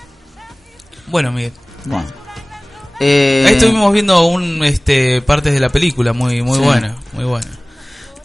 Bueno, Miguel. Bueno. Eh, Ahí estuvimos viendo un este partes de la película muy muy Sí. buena, muy buena.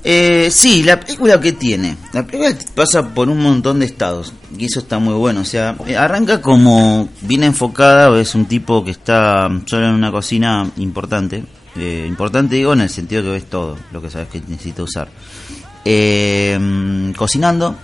Eh, sí, la película que tiene. La película pasa por un montón de estados. Y eso está muy bueno. O sea, eh, arranca como bien enfocada. Es un tipo que está solo en una cocina importante. Eh, importante digo en el sentido que ves todo lo que sabes que necesita usar. Eh, cocinando.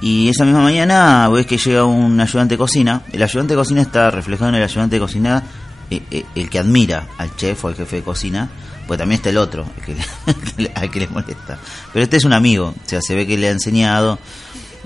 Y esa misma mañana ves que llega un ayudante de cocina. El ayudante de cocina está reflejado en el ayudante de cocina, eh, eh, el que admira al chef o al jefe de cocina. Pues también está el otro, el que, al que le molesta. Pero este es un amigo, o sea, se ve que le ha enseñado,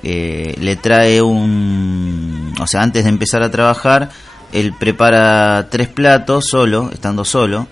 eh, le trae un... O sea, antes de empezar a trabajar, él prepara tres platos solo, estando solo,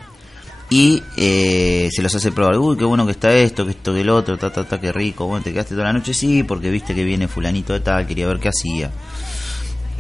y eh, se los hace probar. Uy, qué bueno que está esto, que esto, que el otro, ta, ta, ta, qué rico. Bueno, te quedaste toda la noche, sí, porque viste que viene fulanito de tal, quería ver qué hacía.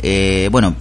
Eh, bueno,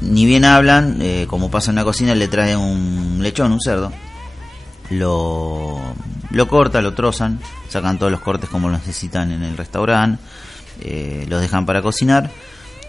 ni bien hablan, eh, como pasa en la cocina, le trae un lechón, un cerdo. Lo, lo corta, lo trozan, sacan todos los cortes como los necesitan en el restaurante, eh, los dejan para cocinar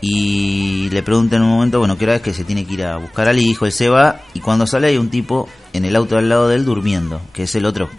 y le preguntan en un momento, bueno, qué hora es que se tiene que ir a buscar al hijo, él se va y cuando sale hay un tipo en el auto al lado de él durmiendo, que es el otro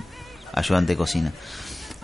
ayudante de cocina,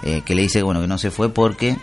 eh, que le dice, bueno, que no se fue porque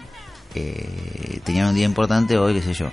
eh, tenían un día importante hoy, qué sé yo.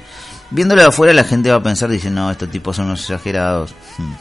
Viéndolo de afuera la gente va a pensar, dice, no, estos tipos son unos exagerados. Hmm.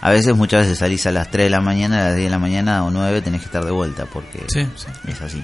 A veces, muchas veces salís a las 3 de la mañana, a las 10 de la mañana o 9 tenés que estar de vuelta porque Sí, sí. es así.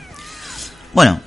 Bueno,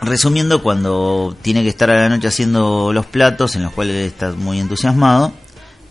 resumiendo, cuando tiene que estar a la noche haciendo los platos, en los cuales él está muy entusiasmado,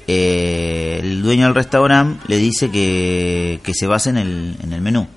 eh, el dueño del restaurante le dice que, que se base en el, en el menú.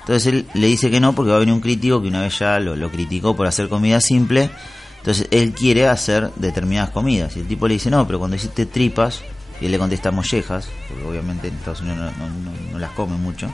Entonces él le dice que no porque va a venir un crítico que una vez ya lo, lo criticó por hacer comida simple. Entonces él quiere hacer determinadas comidas. Y el tipo le dice, no, pero cuando hiciste tripas, y él le contesta mollejas, porque obviamente en Estados Unidos no, las comen mucho,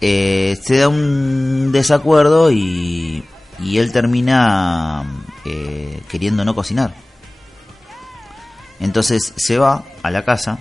eh, se da un desacuerdo y, y él termina eh, queriendo no cocinar. Entonces se va a la casa.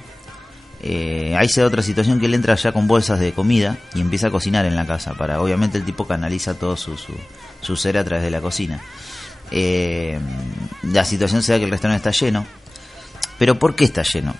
eh, ahí se da otra situación que él entra ya con bolsas de comida y empieza a cocinar en la casa. Para obviamente el tipo canaliza todo su, su, su ser a través de la cocina. Eh, la situación se da que el restaurante está lleno. Pero ¿por qué está lleno?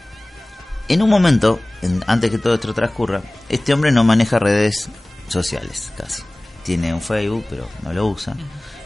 En un momento, en- antes que todo esto transcurra, este hombre no maneja redes sociales casi. Tiene un Facebook, pero no lo usa.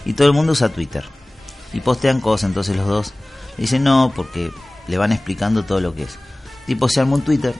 Y todo el mundo usa Twitter. Y postean cosas, entonces los dos dicen no, porque le van explicando todo lo que es. Tipo se arma un Twitter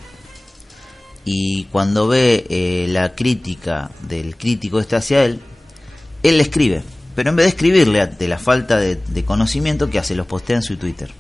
y cuando ve eh, la crítica del crítico este hacia él, él le escribe. Pero en vez de escribirle de la falta de, de conocimiento que hace, los postea en su Twitter.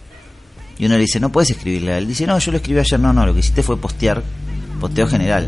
Y uno le dice, no puedes escribirle a él. Dice, no, yo lo escribí ayer. No, no, lo que hiciste fue postear, posteo general.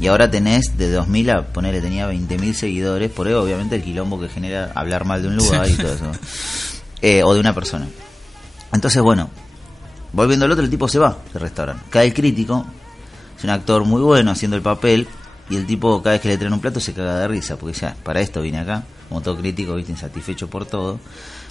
Y ahora tenés de 2000 a ponerle, tenía 20.000 seguidores. Por ahí, obviamente, el quilombo que genera hablar mal de un lugar y todo eso. Eh, o de una persona. Entonces, bueno, volviendo al otro, el tipo se va del restaurante. Cae el crítico, es un actor muy bueno haciendo el papel. Y el tipo, cada vez que le traen un plato, se caga de risa. Porque ya, para esto vine acá, como todo crítico, viste, insatisfecho por todo.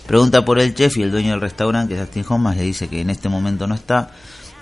Pregunta por el chef y el dueño del restaurante, que es Dustin Hoffman, le dice que en este momento no está.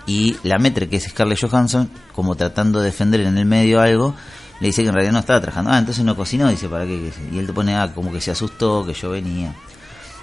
Y la metre, que es Scarlett Johansson, como tratando de defender en el medio algo, le dice que en realidad no estaba trabajando. Ah, entonces no cocinó, dice, ¿para qué? Y él te pone, ah, como que se asustó, que yo venía.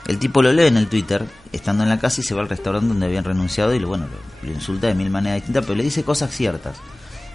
El tipo lo lee en el Twitter, estando en la casa y se va al restaurante donde habían renunciado y lo, bueno, lo, insulta de mil maneras distintas, pero le dice cosas ciertas.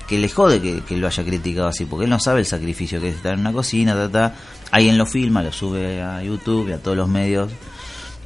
Que le jode que, que lo haya criticado así, porque él no sabe el sacrificio que es estar en una cocina, ta, ta. Alguien lo filma, lo sube a YouTube y a todos los medios.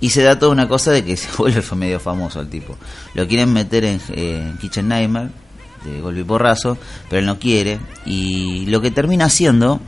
Y se da toda una cosa de que se vuelve medio famoso el tipo. Lo quieren meter en, en Kitchen Nightmare, de golpe y porrazo, pero él no quiere. Y lo que termina haciendo,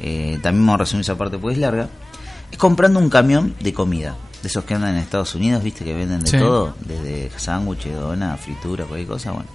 eh, también vamos a resumir esa parte porque es larga, es comprando un camión de comida. De esos que andan en Estados Unidos, viste, que venden de Sí. todo, desde sándwiches, dona, fritura, cualquier cosa, bueno.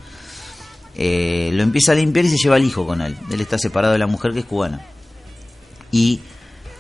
Eh, lo empieza a limpiar y se lleva al hijo con él. Él está separado de la mujer que es cubana. Y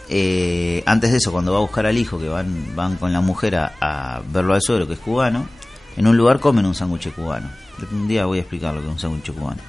eh, antes de eso, cuando va a buscar al hijo, que van, van con la mujer a, verlo al suegro, que es cubano, en un lugar comen un sándwich cubano. Un día voy a explicar lo que es un sándwich cubano.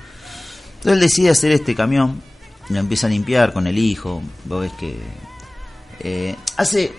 Entonces él decide hacer este camión, lo empieza a limpiar con el hijo, vos ves que Eh, hace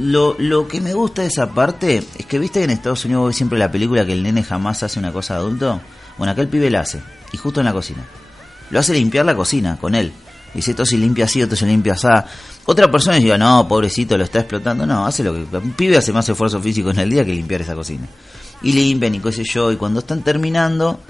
lo, lo que me gusta de esa parte es que viste que en Estados Unidos ves siempre la película que el nene jamás hace una cosa de adulto. Bueno, acá el pibe la hace, y justo en la cocina. Lo hace limpiar la cocina con él. Dice, esto se limpia así, esto se limpia así. Otra persona diga, no, pobrecito, lo está explotando. No, hace lo que. Un pibe hace más esfuerzo físico en el día que limpiar esa cocina. Y limpian y qué sé yo. Y cuando están terminando,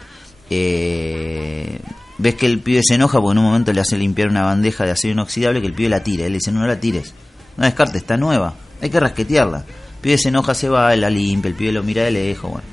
eh, ves que el pibe se enoja porque en un momento le hace limpiar una bandeja de acero inoxidable que el pibe la tira. Él le dice, no, la tires. No descarte, está nueva. Hay que rasquetearla. El pibe se enoja, se va, la limpia, el pibe lo mira de lejos. Bueno.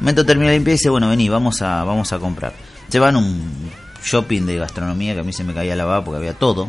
Momento termina la limpieza y dice, bueno, vení, vamos a, vamos a comprar. Se van a un shopping de gastronomía que a mí se me caía la baba porque había todo.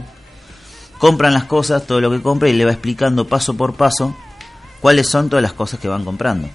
Compran las cosas, todo lo que compra y le va explicando paso por paso cuáles son todas las cosas que van comprando.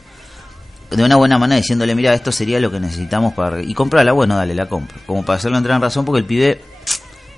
De una buena manera diciéndole, mira, esto sería lo que necesitamos para... Y comprarla, bueno, dale, la compra. Como para hacerlo entrar en razón porque el pibe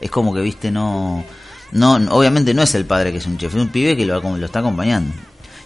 es como que, viste, no... no obviamente no es el padre que es un chef, es un pibe que lo, lo está acompañando.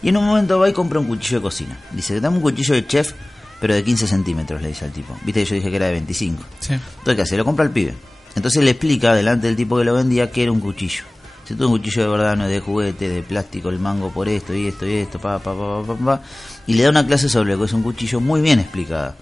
Y en un momento va y compra un cuchillo de cocina. Dice, dame un cuchillo de chef, pero de 15 centímetros, le dice al tipo. Viste que yo dije que era de 25. Sí. Entonces, ¿qué hace? Lo compra el pibe. Entonces le explica delante del tipo que lo vendía que era un cuchillo. Si tú un cuchillo de verdad, no es de juguete, de plástico, el mango por esto y esto y esto, pa, pa, pa, pa, pa, pa. Y le da una clase sobre lo que es un cuchillo muy bien explicada.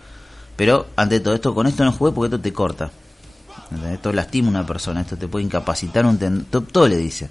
Pero, ante todo esto, con esto no juegues porque esto te corta. Esto lastima a una persona, esto te puede incapacitar un ten- to- todo le dice.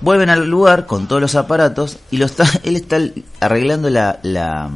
Vuelven al lugar con todos los aparatos y lo está, él está arreglando la, la,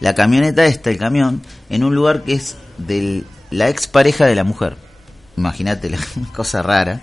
la camioneta esta, el camión, en un lugar que es de la expareja de la mujer. Imagínate la cosa rara.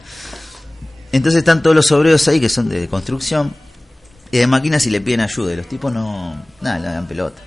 Entonces están todos los obreros ahí que son de construcción y de máquinas y le piden ayuda. Y los tipos no. Nada, le dan pelota.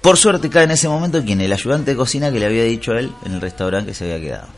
Por suerte cae en ese momento quien el ayudante de cocina que le había dicho a él en el restaurante que se había quedado.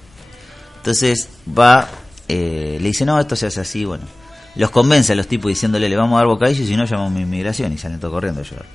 Entonces va, eh, le dice, no, esto se hace así, bueno. Los convence a los tipos diciéndole, le vamos a dar bocadillo y si no llamamos a inmigración y salen todos corriendo a ayudar.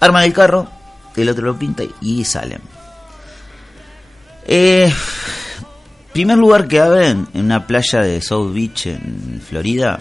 Arman el carro, el otro lo pinta y salen. Eh, primer lugar que abren en una playa de South Beach en Florida,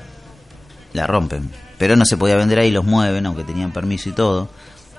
la rompen. Pero no se podía vender ahí, los mueven, aunque tenían permiso y todo.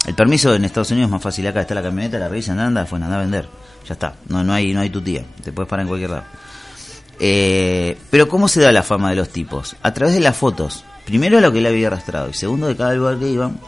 El permiso en Estados Unidos es más fácil acá, está la camioneta, la revisan, anda, fue anda a vender. Ya está, no, no hay no hay tu tía, te puedes parar en cualquier lado. Eh, pero ¿cómo se da la fama de los tipos? A través de las fotos. Primero lo que él había arrastrado y segundo de cada lugar que iban,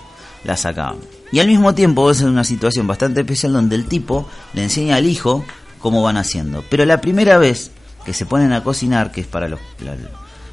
la sacaban. Y al mismo tiempo es una situación bastante especial donde el tipo le enseña al hijo cómo van haciendo. Pero la primera vez que se ponen a cocinar, que es para los,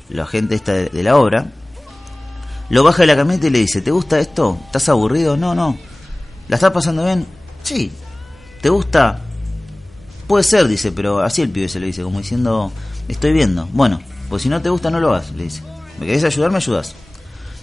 la, gente esta de, de la obra, lo baja de la camioneta y le dice, ¿te gusta esto? ¿Estás aburrido? No, no. ¿La estás pasando bien? Sí. ¿Te gusta? Puede ser, dice, pero así el pibe se lo dice, como diciendo, estoy viendo. Bueno, pues si no te gusta no lo hagas, le dice. ¿Me querés ayudar? Me ayudas.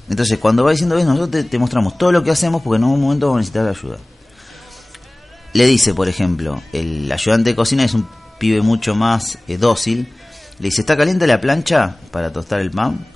Entonces, cuando va diciendo, ves, nosotros te, te mostramos todo lo que hacemos porque en algún momento vamos a necesitar ayuda. Le dice, por ejemplo, el ayudante de cocina es un pibe mucho más eh, dócil. Le dice, ¿está caliente la plancha para tostar el pan?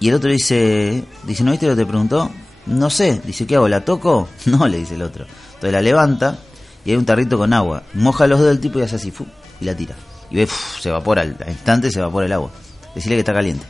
Y el otro dice, dice, ¿no viste lo que te preguntó? No sé, dice, ¿qué hago? ¿La toco? No, le dice el otro. Entonces la levanta y hay un tarrito con agua. Moja los dedos del tipo y hace así, y la tira. Y ve, se evapora, al instante se evapora el agua. Decirle que está caliente.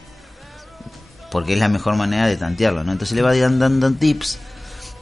Porque es la mejor manera de tantearlo, ¿no? Entonces le va dan- dando tips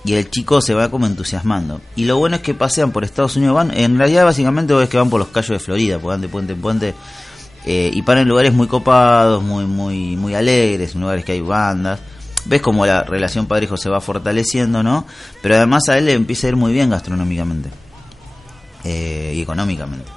y el chico se va como entusiasmando. Y lo bueno es que pasean por Estados Unidos, van, en realidad básicamente es que van por los callos de Florida, porque van de puente en puente eh, y paran en lugares muy copados, muy muy muy alegres, en lugares que hay bandas. Ves como la relación padre-hijo se va fortaleciendo, ¿no? Pero además a él le empieza a ir muy bien gastronómicamente eh, y económicamente.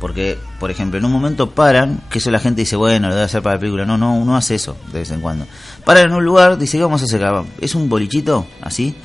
Porque, por ejemplo, en un momento paran, que eso la gente dice, bueno, lo debe hacer para la película. No, no, uno hace eso de vez en cuando. Paran en un lugar, dice, ¿qué vamos a hacer? Es un bolichito, así.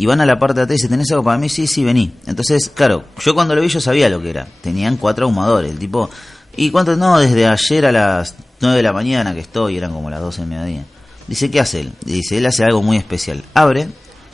Y van a la parte de atrás y dice, ¿tenés algo para mí? Sí, sí, vení. Entonces, claro, yo cuando lo vi yo sabía lo que era. Tenían cuatro ahumadores. El tipo, ¿y cuánto? No, desde ayer a las 9 de la mañana que estoy, eran como las 12 del mediodía. Dice, ¿qué hace él? Dice, él hace algo muy especial. Abre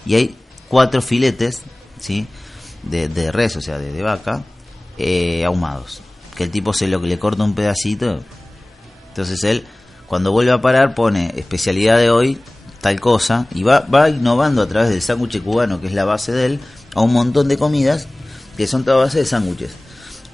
y hay cuatro filetes, ¿sí? De, de res, o sea, de, de vaca, eh, ahumados. Que el tipo se lo le corta un pedacito. Entonces él, cuando vuelve a parar, pone especialidad de hoy, tal cosa, y va, va innovando a través del sándwich cubano, que es la base de él, a un montón de comidas que son toda base de sándwiches.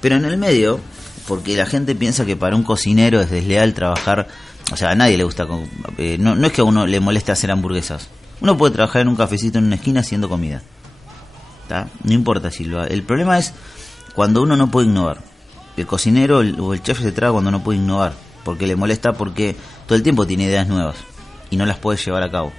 Pero en el medio, porque la gente piensa que para un cocinero es desleal trabajar, o sea, a nadie le gusta, eh, no, no es que a uno le moleste hacer hamburguesas. Uno puede trabajar en un cafecito en una esquina haciendo comida. No importa si lo El problema es cuando uno no puede innovar. El cocinero o el chef se traga cuando no puede innovar. porque le molesta porque todo el tiempo tiene ideas nuevas y no las puede llevar a cabo.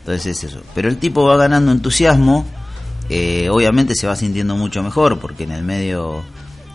Entonces es eso. Pero el tipo va ganando entusiasmo, eh, obviamente se va sintiendo mucho mejor porque en el medio,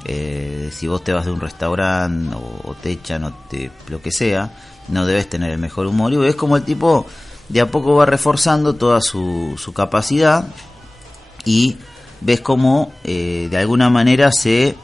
eh, si vos te vas de un restaurante o, o te echan o te, lo que sea, no debes tener el mejor humor y ves como el tipo de a poco va reforzando toda su, su capacidad y ves como eh, de alguna manera se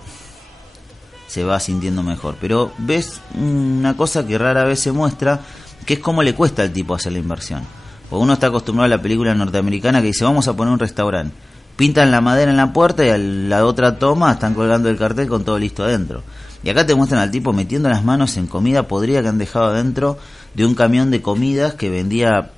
se va sintiendo mejor. Pero ves una cosa que rara vez se muestra, que es cómo le cuesta al tipo hacer la inversión. Porque uno está acostumbrado a la película norteamericana que dice, vamos a poner un restaurante. Pintan la madera en la puerta y a la otra toma están colgando el cartel con todo listo adentro. Y acá te muestran al tipo metiendo las manos en comida podrida que han dejado adentro de un camión de comidas que vendía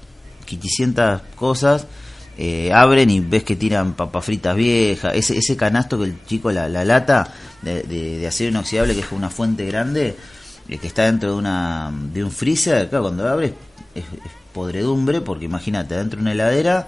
500 cosas. Eh, abren y ves que tiran papas fritas viejas. Ese, ese canasto que el chico, la, la lata de, de- de acero inoxidable, que es una fuente grande, que está dentro de, una, de un freezer, acá cuando abres es, podredumbre, porque imagínate, adentro de una heladera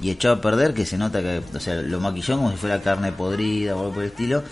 y echado a perder, que se nota que, o sea, lo maquilló como si fuera carne podrida o algo por el estilo,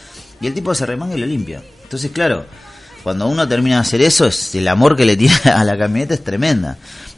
y el tipo se remanga y lo limpia. Entonces, claro, cuando uno termina de hacer eso, es el amor que le tiene a la camioneta es tremenda.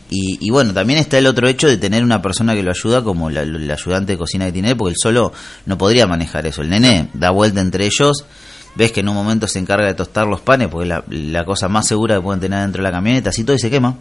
Y, y bueno, también está el otro hecho de tener una persona que lo ayuda, como la, la ayudante de cocina que tiene porque él solo no podría manejar eso. El nene da vuelta entre ellos, ves que en un momento se encarga de tostar los panes, porque es la, cosa más segura que pueden tener dentro de la camioneta, así todo y se quema.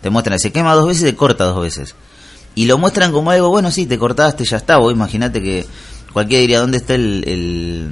Te muestran, se quema dos veces y se corta dos veces. Y lo muestran como algo, bueno, sí, te cortaste, ya está. Vos imagínate que cualquiera diría, ¿dónde está el, el,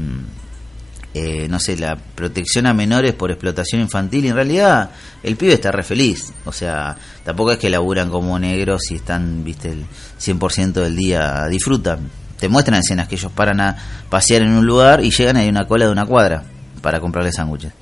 eh, no sé, la protección a menores por explotación infantil? Y en realidad el pibe está re feliz. O sea, tampoco es que laburan como negros y están, viste, el 100% del día disfrutan. Te muestran escenas que ellos paran a pasear en un lugar y llegan y hay una cola de una cuadra para comprarle sándwiches.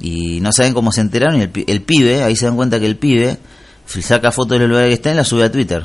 Y no saben cómo se enteraron y el, el pibe, ahí se dan cuenta que el pibe saca fotos de los lugares que está y la sube a Twitter.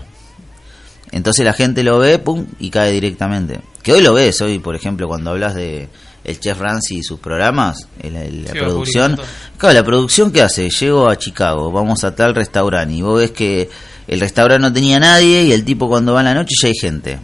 Entonces la gente lo ve, pum, y cae directamente. Que hoy lo ves, hoy por ejemplo cuando hablas de el chef Ramsay y sus programas, el- el- la Sí, producción, claro, la producción que hace, llego a Chicago, vamos a tal restaurante y vos ves que el restaurante no tenía nadie y el tipo cuando va en la noche ya hay gente.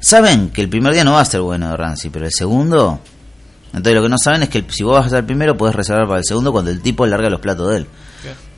Saben que el primer día no va a ser bueno de Ramsay, pero el segundo, entonces lo que no saben es que si vos vas a ser el primero podés reservar para el segundo cuando el tipo larga los platos de él.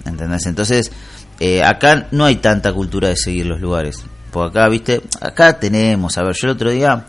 ¿Entendés? Entonces, eh, acá no hay tanta cultura de seguir los lugares. Porque acá, viste, acá tenemos, a ver, yo el otro día,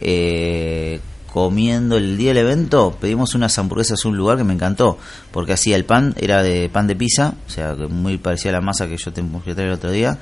eh, comiendo el día del evento, pedimos unas hamburguesas a un lugar que me encantó. Porque hacía el pan, era de pan de pizza, o sea, que muy parecía a la masa que yo te mostré el otro día.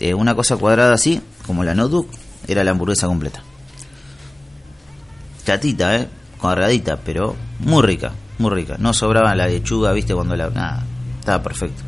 Eh, una cosa cuadrada así, como la notebook, era la hamburguesa completa. Chatita, ¿eh? Cuadradita, pero muy rica, muy rica. No sobraba la lechuga, viste, cuando la... Nada, estaba perfecto.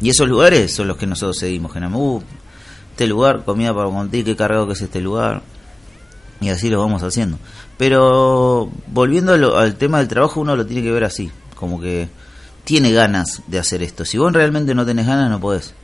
Y esos lugares son los que nosotros seguimos, generamos, uh, este lugar, comida para contar, qué cargado que es este lugar. Y así lo vamos haciendo. Pero volviendo a lo- al tema del trabajo, uno lo tiene que ver así, como que tiene ganas de hacer esto. Si vos realmente no tenés ganas, no podés.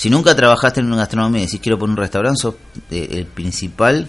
Si nunca trabajaste en una gastronomía y decís quiero poner un restaurante, sos eh, el principal,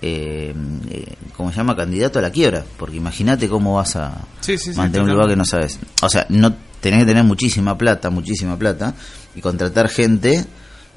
eh, eh, ¿cómo se llama? Candidato a la quiebra. Porque imagínate cómo vas a Sí, sí, sí, mantener un lugar que no sabes. O sea, no tenés que tener muchísima plata, muchísima plata, y contratar gente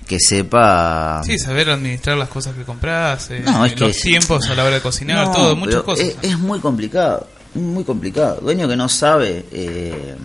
que sepa... Sí, saber administrar las cosas que compras, eh, No, es que los tiempos a la hora de cocinar, No, todo, muchas cosas. Es, es muy complicado, muy complicado. Dueño que no sabe, eh,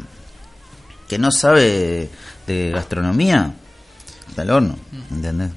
que no sabe de gastronomía, al horno. ¿entendés?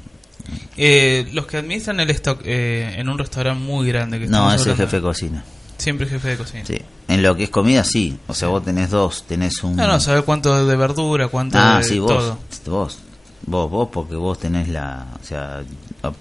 Eh, los que administran el stock eh, en un restaurante muy grande que No, es el jefe de cocina. Siempre jefe de cocina. Sí. En lo que es comida, sí. O sea, vos tenés dos, tenés un... No, no, saber cuánto de verdura, cuánto Ah, de sí, vos, todo. vos, vos, vos, porque vos tenés la, o sea,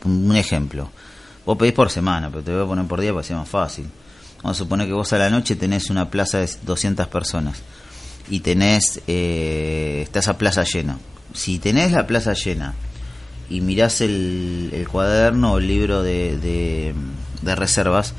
un ejemplo. Vos pedís por semana, pero te voy a poner por día para que sea más fácil. Vamos a suponer que vos a la noche tenés una plaza de 200 personas y tenés, eh, está esa plaza llena. Si tenés la plaza llena y mirás el, el cuaderno o el libro de, de, de reservas,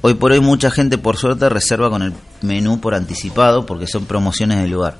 hoy por hoy mucha gente por suerte reserva con el menú por anticipado porque son promociones del lugar.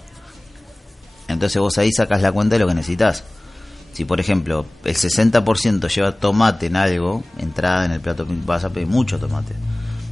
Entonces vos ahí sacas la cuenta de lo que necesitas. Si por ejemplo el 60% lleva tomate en algo, entrada en el plato, vas a pedir mucho tomate.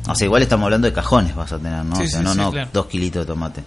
O sea, igual estamos hablando de cajones vas a tener, ¿no? Sí, o sea, sí, no, sí, no, claro. dos kilitos de tomate.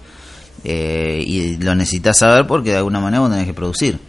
Eh, y lo necesitas saber porque de alguna manera vos tenés que producir.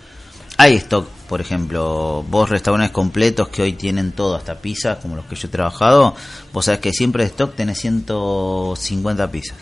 Hay stock, por ejemplo, vos restaurantes completos que hoy tienen todo, hasta pizzas, como los que yo he trabajado, vos sabés que siempre de stock tenés 150 pizzas.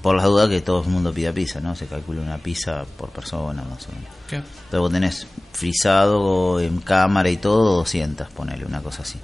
Por las dudas que todo el mundo pida pizza, ¿no? Se calcula una pizza por persona más o menos. Claro. Entonces vos tenés frisado en cámara y todo, 200, ponele, una cosa así.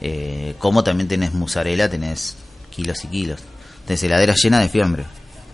Eh, como también tenés mozzarella, tenés kilos y kilos. Tenés heladera llena de fiambre.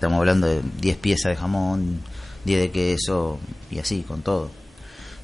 Estamos hablando de 10 piezas de jamón, 10 de queso y así, con todo.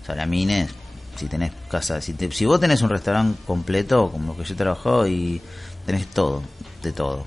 Salamines, si tenés casa, si, si vos tenés un restaurante completo, como lo que yo he trabajado, y tenés todo, de todo.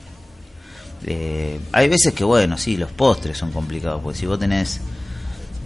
Eh, hay veces que, bueno, sí, los postres son complicados, porque si vos tenés,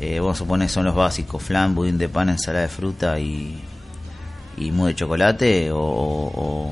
eh, vos suponés son los básicos, flan, budín de pan, ensalada de fruta y, y mousse de chocolate, o,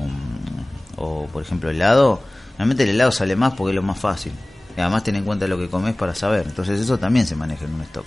o, por ejemplo helado, realmente el helado sale más porque es lo más fácil. Y además ten en cuenta lo que comes para saber. Entonces eso también se maneja en un stock.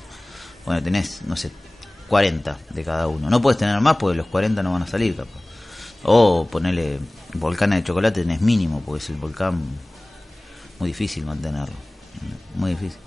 Bueno, tenés, no sé, 40 de cada uno. No puedes tener más porque los 40 no van a salir, capaz. O ponerle volcán de chocolate tenés mínimo, porque es el volcán muy difícil mantenerlo. Muy difícil.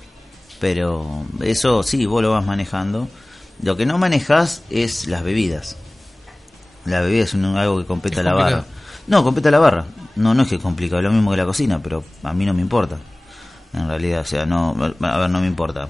Pero eso sí, vos lo vas manejando. Lo que no manejas es las bebidas. La bebida es un- algo que compete a la barra. No, compete a la barra. No, no es que es complicado, lo mismo que la cocina, pero a mí no me importa. En realidad, o sea, no, a ver, no me importa.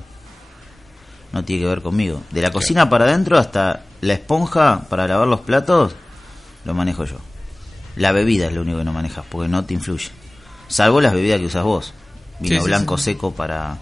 No tiene que ver conmigo. De la cocina para adentro hasta la esponja para lavar los platos, lo manejo yo. La bebida es lo único que no manejas, porque no te influye. Salvo las bebidas que usas vos. Vino Sí, sí, blanco sí. seco para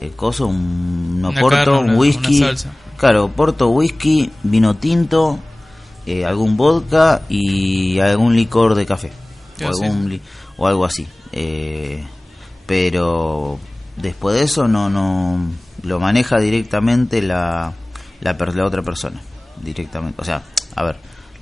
el coso, un un Una porto, carne, un whisky. Claro, porto, whisky, vino tinto, eh, algún vodka y algún licor de café. O, algún li- o algo así. Eh, pero después de eso no no lo maneja directamente la, la, la otra persona. Directamente. O sea, a ver,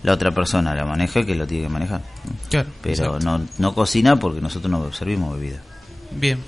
la otra persona la maneja que lo tiene que manejar. Claro, Pero exacto. no, no cocina porque nosotros no servimos bebida. Bien,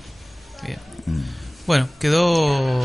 bien. Mm. Bueno, ¿quedó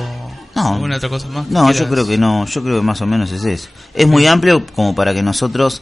No. alguna otra cosa más? No, yo creo que no, yo creo que más o menos es eso. Es muy amplio como para que nosotros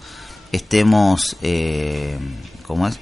estemos, eh, ¿cómo es?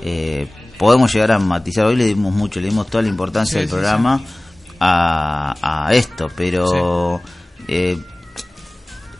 Eh, podemos llegar a matizar. Hoy le dimos mucho, le dimos toda la importancia Sí, del sí, programa A, a esto, pero eh,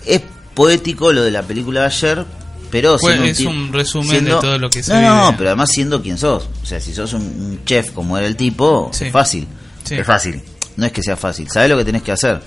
es poético lo de la película de ayer, pero Pues es un resumen siendo- de todo lo que se no, no, vive. pero además siendo quien sos. O sea, si sos un, un chef como era el tipo, es fácil. Es fácil. No es que sea fácil. Sabes lo que tenés que hacer.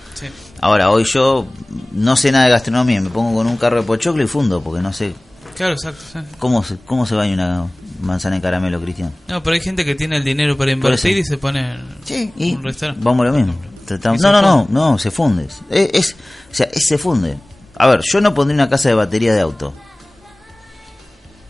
Ahora, hoy yo no sé nada de gastronomía, me pongo con un carro de pochoclo y fundo, porque no sé Claro, exacto. sí. cómo se, cómo se baña una manzana en caramelo, Cristian. No, pero hay gente que tiene el dinero para invertir y se pone en Sí, y un restaurante. vamos a lo mismo. Tratamos- No, no, no, no, se funde. Es, es- o sea, es- se funde. A ver, yo no pondría una casa de batería de auto.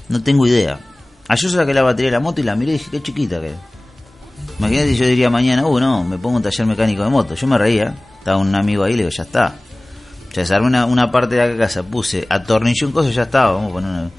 No tengo idea. Ayer saqué la batería de la moto y la miré y dije, qué chiquita que es. Imagínate si yo diría mañana, uh, no, me pongo un taller mecánico de moto. Yo me reía, estaba un amigo ahí y le digo, ya está. Desarmé una, una parte de la casa, puse, atornillé un coso, ya está, vamos a poner una...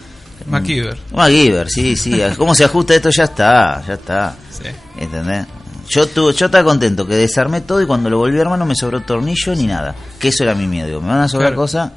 MacGyver. MacGyver, sí, sí. ¿Cómo se ajusta esto? Ya está, ya está. Sí. ¿Entendés? Yo, tu, yo estaba contento que desarmé todo y cuando lo volví a armar no me sobró tornillo ni nada. Que eso era mi miedo. Digo, me van a sobrar Claro. cosas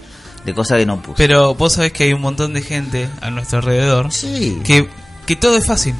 de cosas que no puse. Pero vos sabés que hay un montón de gente a nuestro alrededor sí. que, que todo es fácil.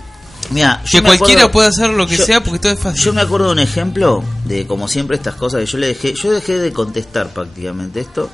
Mira, Que cualquiera puede hacer lo que yo- sea porque todo es fácil. Yo me acuerdo de un ejemplo de como siempre estas cosas que yo le dejé, yo dejé de contestar prácticamente esto.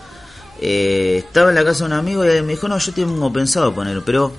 Eh, estaba en la casa de un amigo y me dijo, no, yo tengo pensado poner, pero o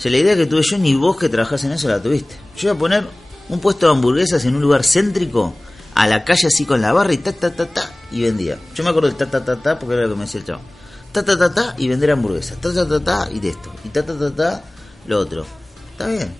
sea, la idea que tuve yo ni vos que trabajás en eso la tuviste. Yo iba a poner un puesto de hamburguesas en un lugar céntrico, a la calle así con la barra y ta ta ta ta y vendía. Yo me acuerdo del ta ta ta ta porque era lo que me decía el chavo. Ta ta ta ta y vender hamburguesas. Ta ta ta ta y de esto. Y ta ta ta ta lo otro. Está bien.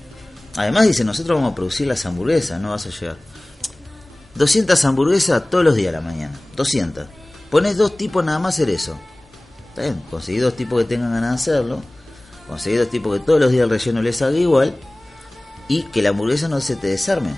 Además dice, nosotros vamos a producir las hamburguesas, no vas a llegar. 200 hamburguesas todos los días a la mañana. 200. Pones dos tipos nada más hacer eso. Está bien, conseguí dos tipos que tengan ganas de hacerlo. Conseguí dos tipos que todos los días el relleno les haga igual. Y que la hamburguesa no se te desarme.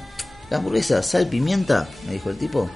La hamburguesa, sal, pimienta, me dijo el tipo.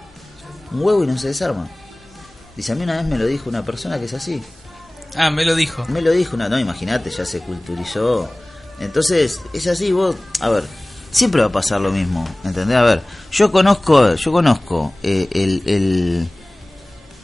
Un huevo y no se desarma. Dice, a mí una vez me lo dijo una persona que es así. Ah, me lo dijo. Me lo dijo una, no, imagínate, ya se culturizó. Entonces, es así, vos, a ver, siempre va a pasar lo mismo, ¿entendés? A ver, yo conozco, yo conozco eh, el, el,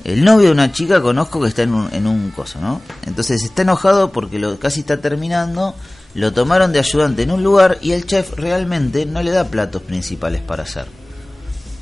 el novio de una chica, conozco que está en un, en un coso, ¿no? Entonces está enojado porque lo casi está terminando, lo tomaron de ayudante en un lugar y el chef realmente no le da platos principales para hacer.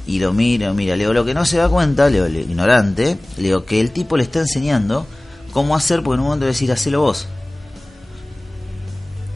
Y lo mira, mira, le digo, lo que no se da cuenta, le digo, ignorante, le digo que el tipo le está enseñando cómo hacer, porque en un momento a decir, hacelo vos.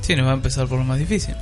Sí, nos va a empezar por lo más difícil.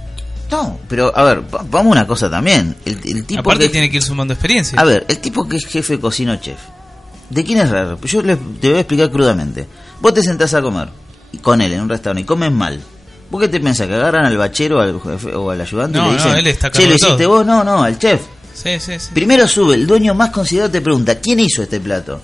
No, pero a ver, va- vamos a una cosa también. El, el tipo Aparte que, tiene que ir sumando experiencia. A ver, el tipo que es jefe de cocina o chef. ¿De quién es raro? Yo les- te voy a explicar crudamente. Vos te sentás a comer y con él en un restaurante y comes mal. ¿Vos qué te pensás? ¿Que agarran al bachero al jefe, o al ayudante No, y le no, dicen, él está che, ¿lo de todo". hiciste vos? No, no, al chef. Sí, sí, sí. Primero sube, el dueño más considerado te pregunta, ¿quién hizo este plato?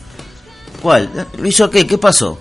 ¿Cuál? ¿Lo hizo qué? ¿Qué pasó?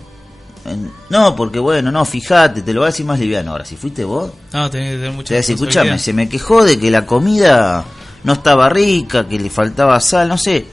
En- No, porque bueno, no, fíjate, te lo va a decir más liviano. Ahora, si fuiste vos, No, tenés que tener mucha responsabilidad. se me quejó de que la comida no estaba rica, que le faltaba sal, no sé,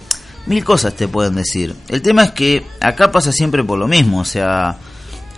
mil cosas te pueden decir. El tema es que acá pasa siempre por lo mismo, o sea,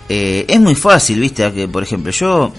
eh, es muy fácil, viste, a que por ejemplo yo,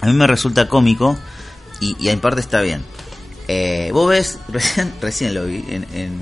a mí me resulta cómico y, y en parte está bien. Eh, vos ves, recién, recién lo vi en, en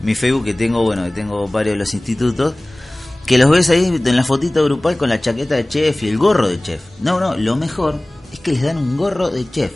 mi Facebook que tengo, bueno, que tengo varios de los institutos, que los ves ahí en la fotito grupal con la chaqueta de chef y el gorro de chef. No, no, lo mejor es que les dan un gorro de chef.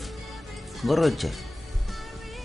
Gorro de chef.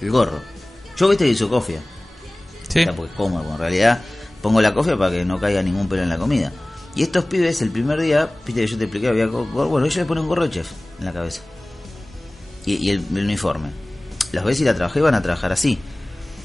El gorro. Yo viste que hizo cofia. Sí. O sea, porque es cómodo, en realidad pongo la cofia para que no caiga ningún pelo en la comida. Y estos pibes, el primer día, viste que yo te expliqué, había go- gorro, bueno, ellos le ponen un gorro de chef en la cabeza. Y, y el, el uniforme. Los ves y la trabajé y van a trabajar así.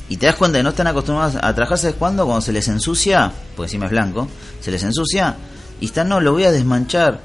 Y te das cuenta que no están acostumbrados a trabajar, ¿sabes cuándo? Cuando se les ensucia, porque encima es blanco, se les ensucia y están, no, lo voy a desmanchar.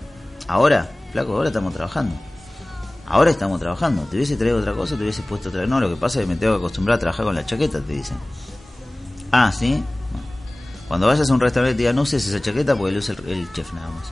Ahora, flaco, ahora estamos trabajando. Ahora estamos trabajando. Te hubiese traído otra cosa, te hubiese puesto otra. No, lo que pasa es que me tengo que acostumbrar a trabajar con la chaqueta, te dicen. Ah, ¿sí? Cuando vayas a un restaurante te digan, no uses esa chaqueta porque lo usa el, el chef nada más.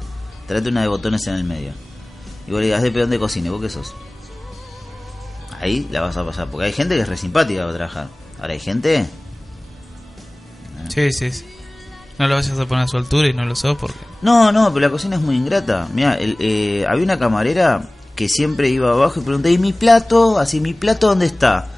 Trate una de botones en el medio. Y vos le digas, de peón de cocina, ¿vos qué sos? Ahí la vas a pasar. Porque hay gente que es re simpática para trabajar. Ahora hay gente... Sí, sí, sí. No lo vayas a poner a su altura y no lo sos porque... No, no, pero la cocina es muy ingrata. Mira, había una camarera que siempre iba abajo y preguntaba, ¿y mi plato? Así, ¿mi plato dónde está?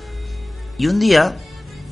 Y un día,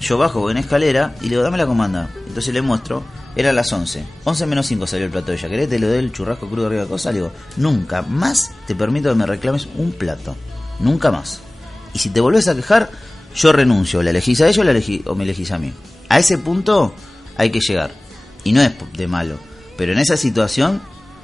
yo bajo en escalera y le digo, dame la comanda. Entonces le muestro, era las 11. 11 menos 5 salió el plato de ella. ¿Querés te lo doy el churrasco crudo arriba de cosa? Le digo, nunca más te permito que me reclames un plato. Nunca más. Y si te volvés a quejar, yo renuncio. ¿La elegís a ella o, la elegí- o me elegís a mí? A ese punto hay que llegar. Y no es de malo. Pero en esa situación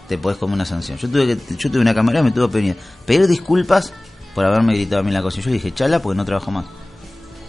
te podés comer una sanción. Yo tuve que, yo tuve una cámara me tuve que pedir, disculpas por haberme gritado a mí la cocina. Yo dije, chala, porque no trabajo más.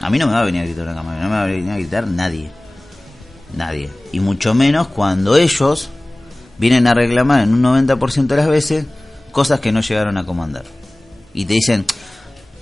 A mí no me va a venir a gritar una cámara, no me va a venir a gritar nadie. Nadie. Y mucho menos cuando ellos vienen a reclamar en un 90% de las veces cosas que no llegaron a comandar. Y te dicen,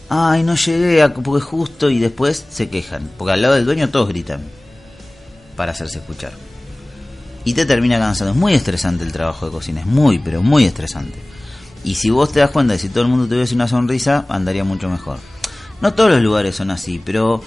ay, no llegué a, porque justo, y después se quejan. Porque al lado del dueño todos gritan para hacerse escuchar. Y te termina cansando. Es muy estresante el trabajo de cocina, es muy, pero muy estresante. Y si vos te das cuenta de si todo el mundo tuviese una sonrisa, andaría mucho mejor. No todos los lugares son así, pero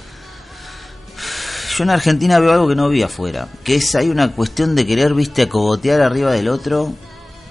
yo en Argentina veo algo que no vi afuera, que es hay una cuestión de querer, viste, acogotear arriba del otro,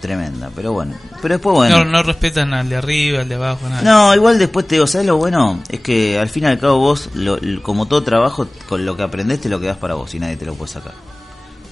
tremenda, pero bueno. Pero después bueno. No, no respetan al de arriba, al de abajo, nada. No, igual después te digo, ¿sabes lo bueno? Es que al fin y al cabo vos, lo- como todo trabajo, con lo que aprendés te lo quedás para vos y nadie te lo puede sacar.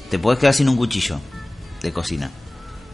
Te podés quedar sin un cuchillo de cocina,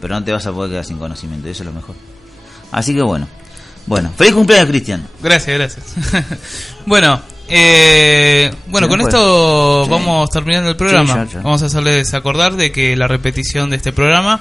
pero no te vas a poder quedar sin conocimiento, y eso es lo mejor. Así que bueno. Bueno, feliz cumpleaños, Cristian. Gracias, gracias. bueno, eh, bueno, con no esto Sí. vamos terminando el programa. Sí, ya, ya. Vamos a hacerles acordar de que la repetición de este programa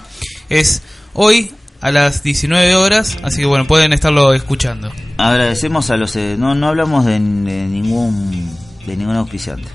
es hoy a las 19 horas, así que bueno, pueden estarlo escuchando. Agradecemos a los... eh, no, no hablamos de, de ningún de ningún auspiciante.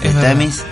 Es El verdad. Temis,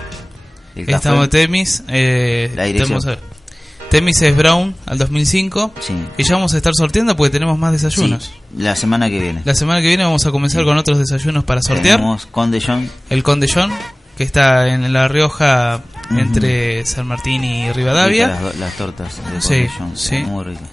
el café. Estamos Temis, eh, La dirección. tenemos a ver. Temis es Brown al 2005, Sí. que ya vamos a estar sorteando porque tenemos más desayunos. Sí, la semana que viene. La semana que viene vamos a comenzar con otros desayunos para sortear. Tenemos Conde John. El Conde John, que está en La Rioja entre San Martín y Rivadavia. Las, las tortas de Sí, John, sí. Muy ricas.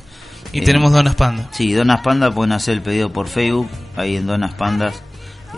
Y Eh, tenemos Donas Panda. Sí, Donas Panda pueden hacer el pedido por Facebook, ahí en Donas Pandas.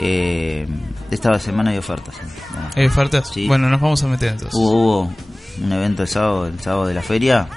Eh, esta semana hay ofertas. ¿eh? ¿Hay ofertas? Sí. Bueno, nos vamos a meter entonces. Hubo, hubo un evento el sábado, el sábado de la feria,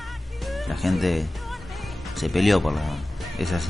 la gente se peleó por la... Es así.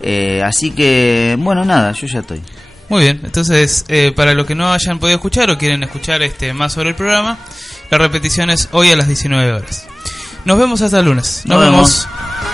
Eh, así que, bueno, nada, yo ya estoy. Muy bien, entonces, eh, para los que no hayan podido escuchar o quieren escuchar este más sobre el programa, la repetición es hoy a las 19 horas. Nos vemos hasta el lunes. Nos, Nos vemos. vemos.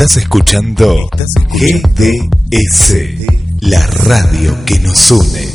Estás escuchando GDS, la radio que nos une.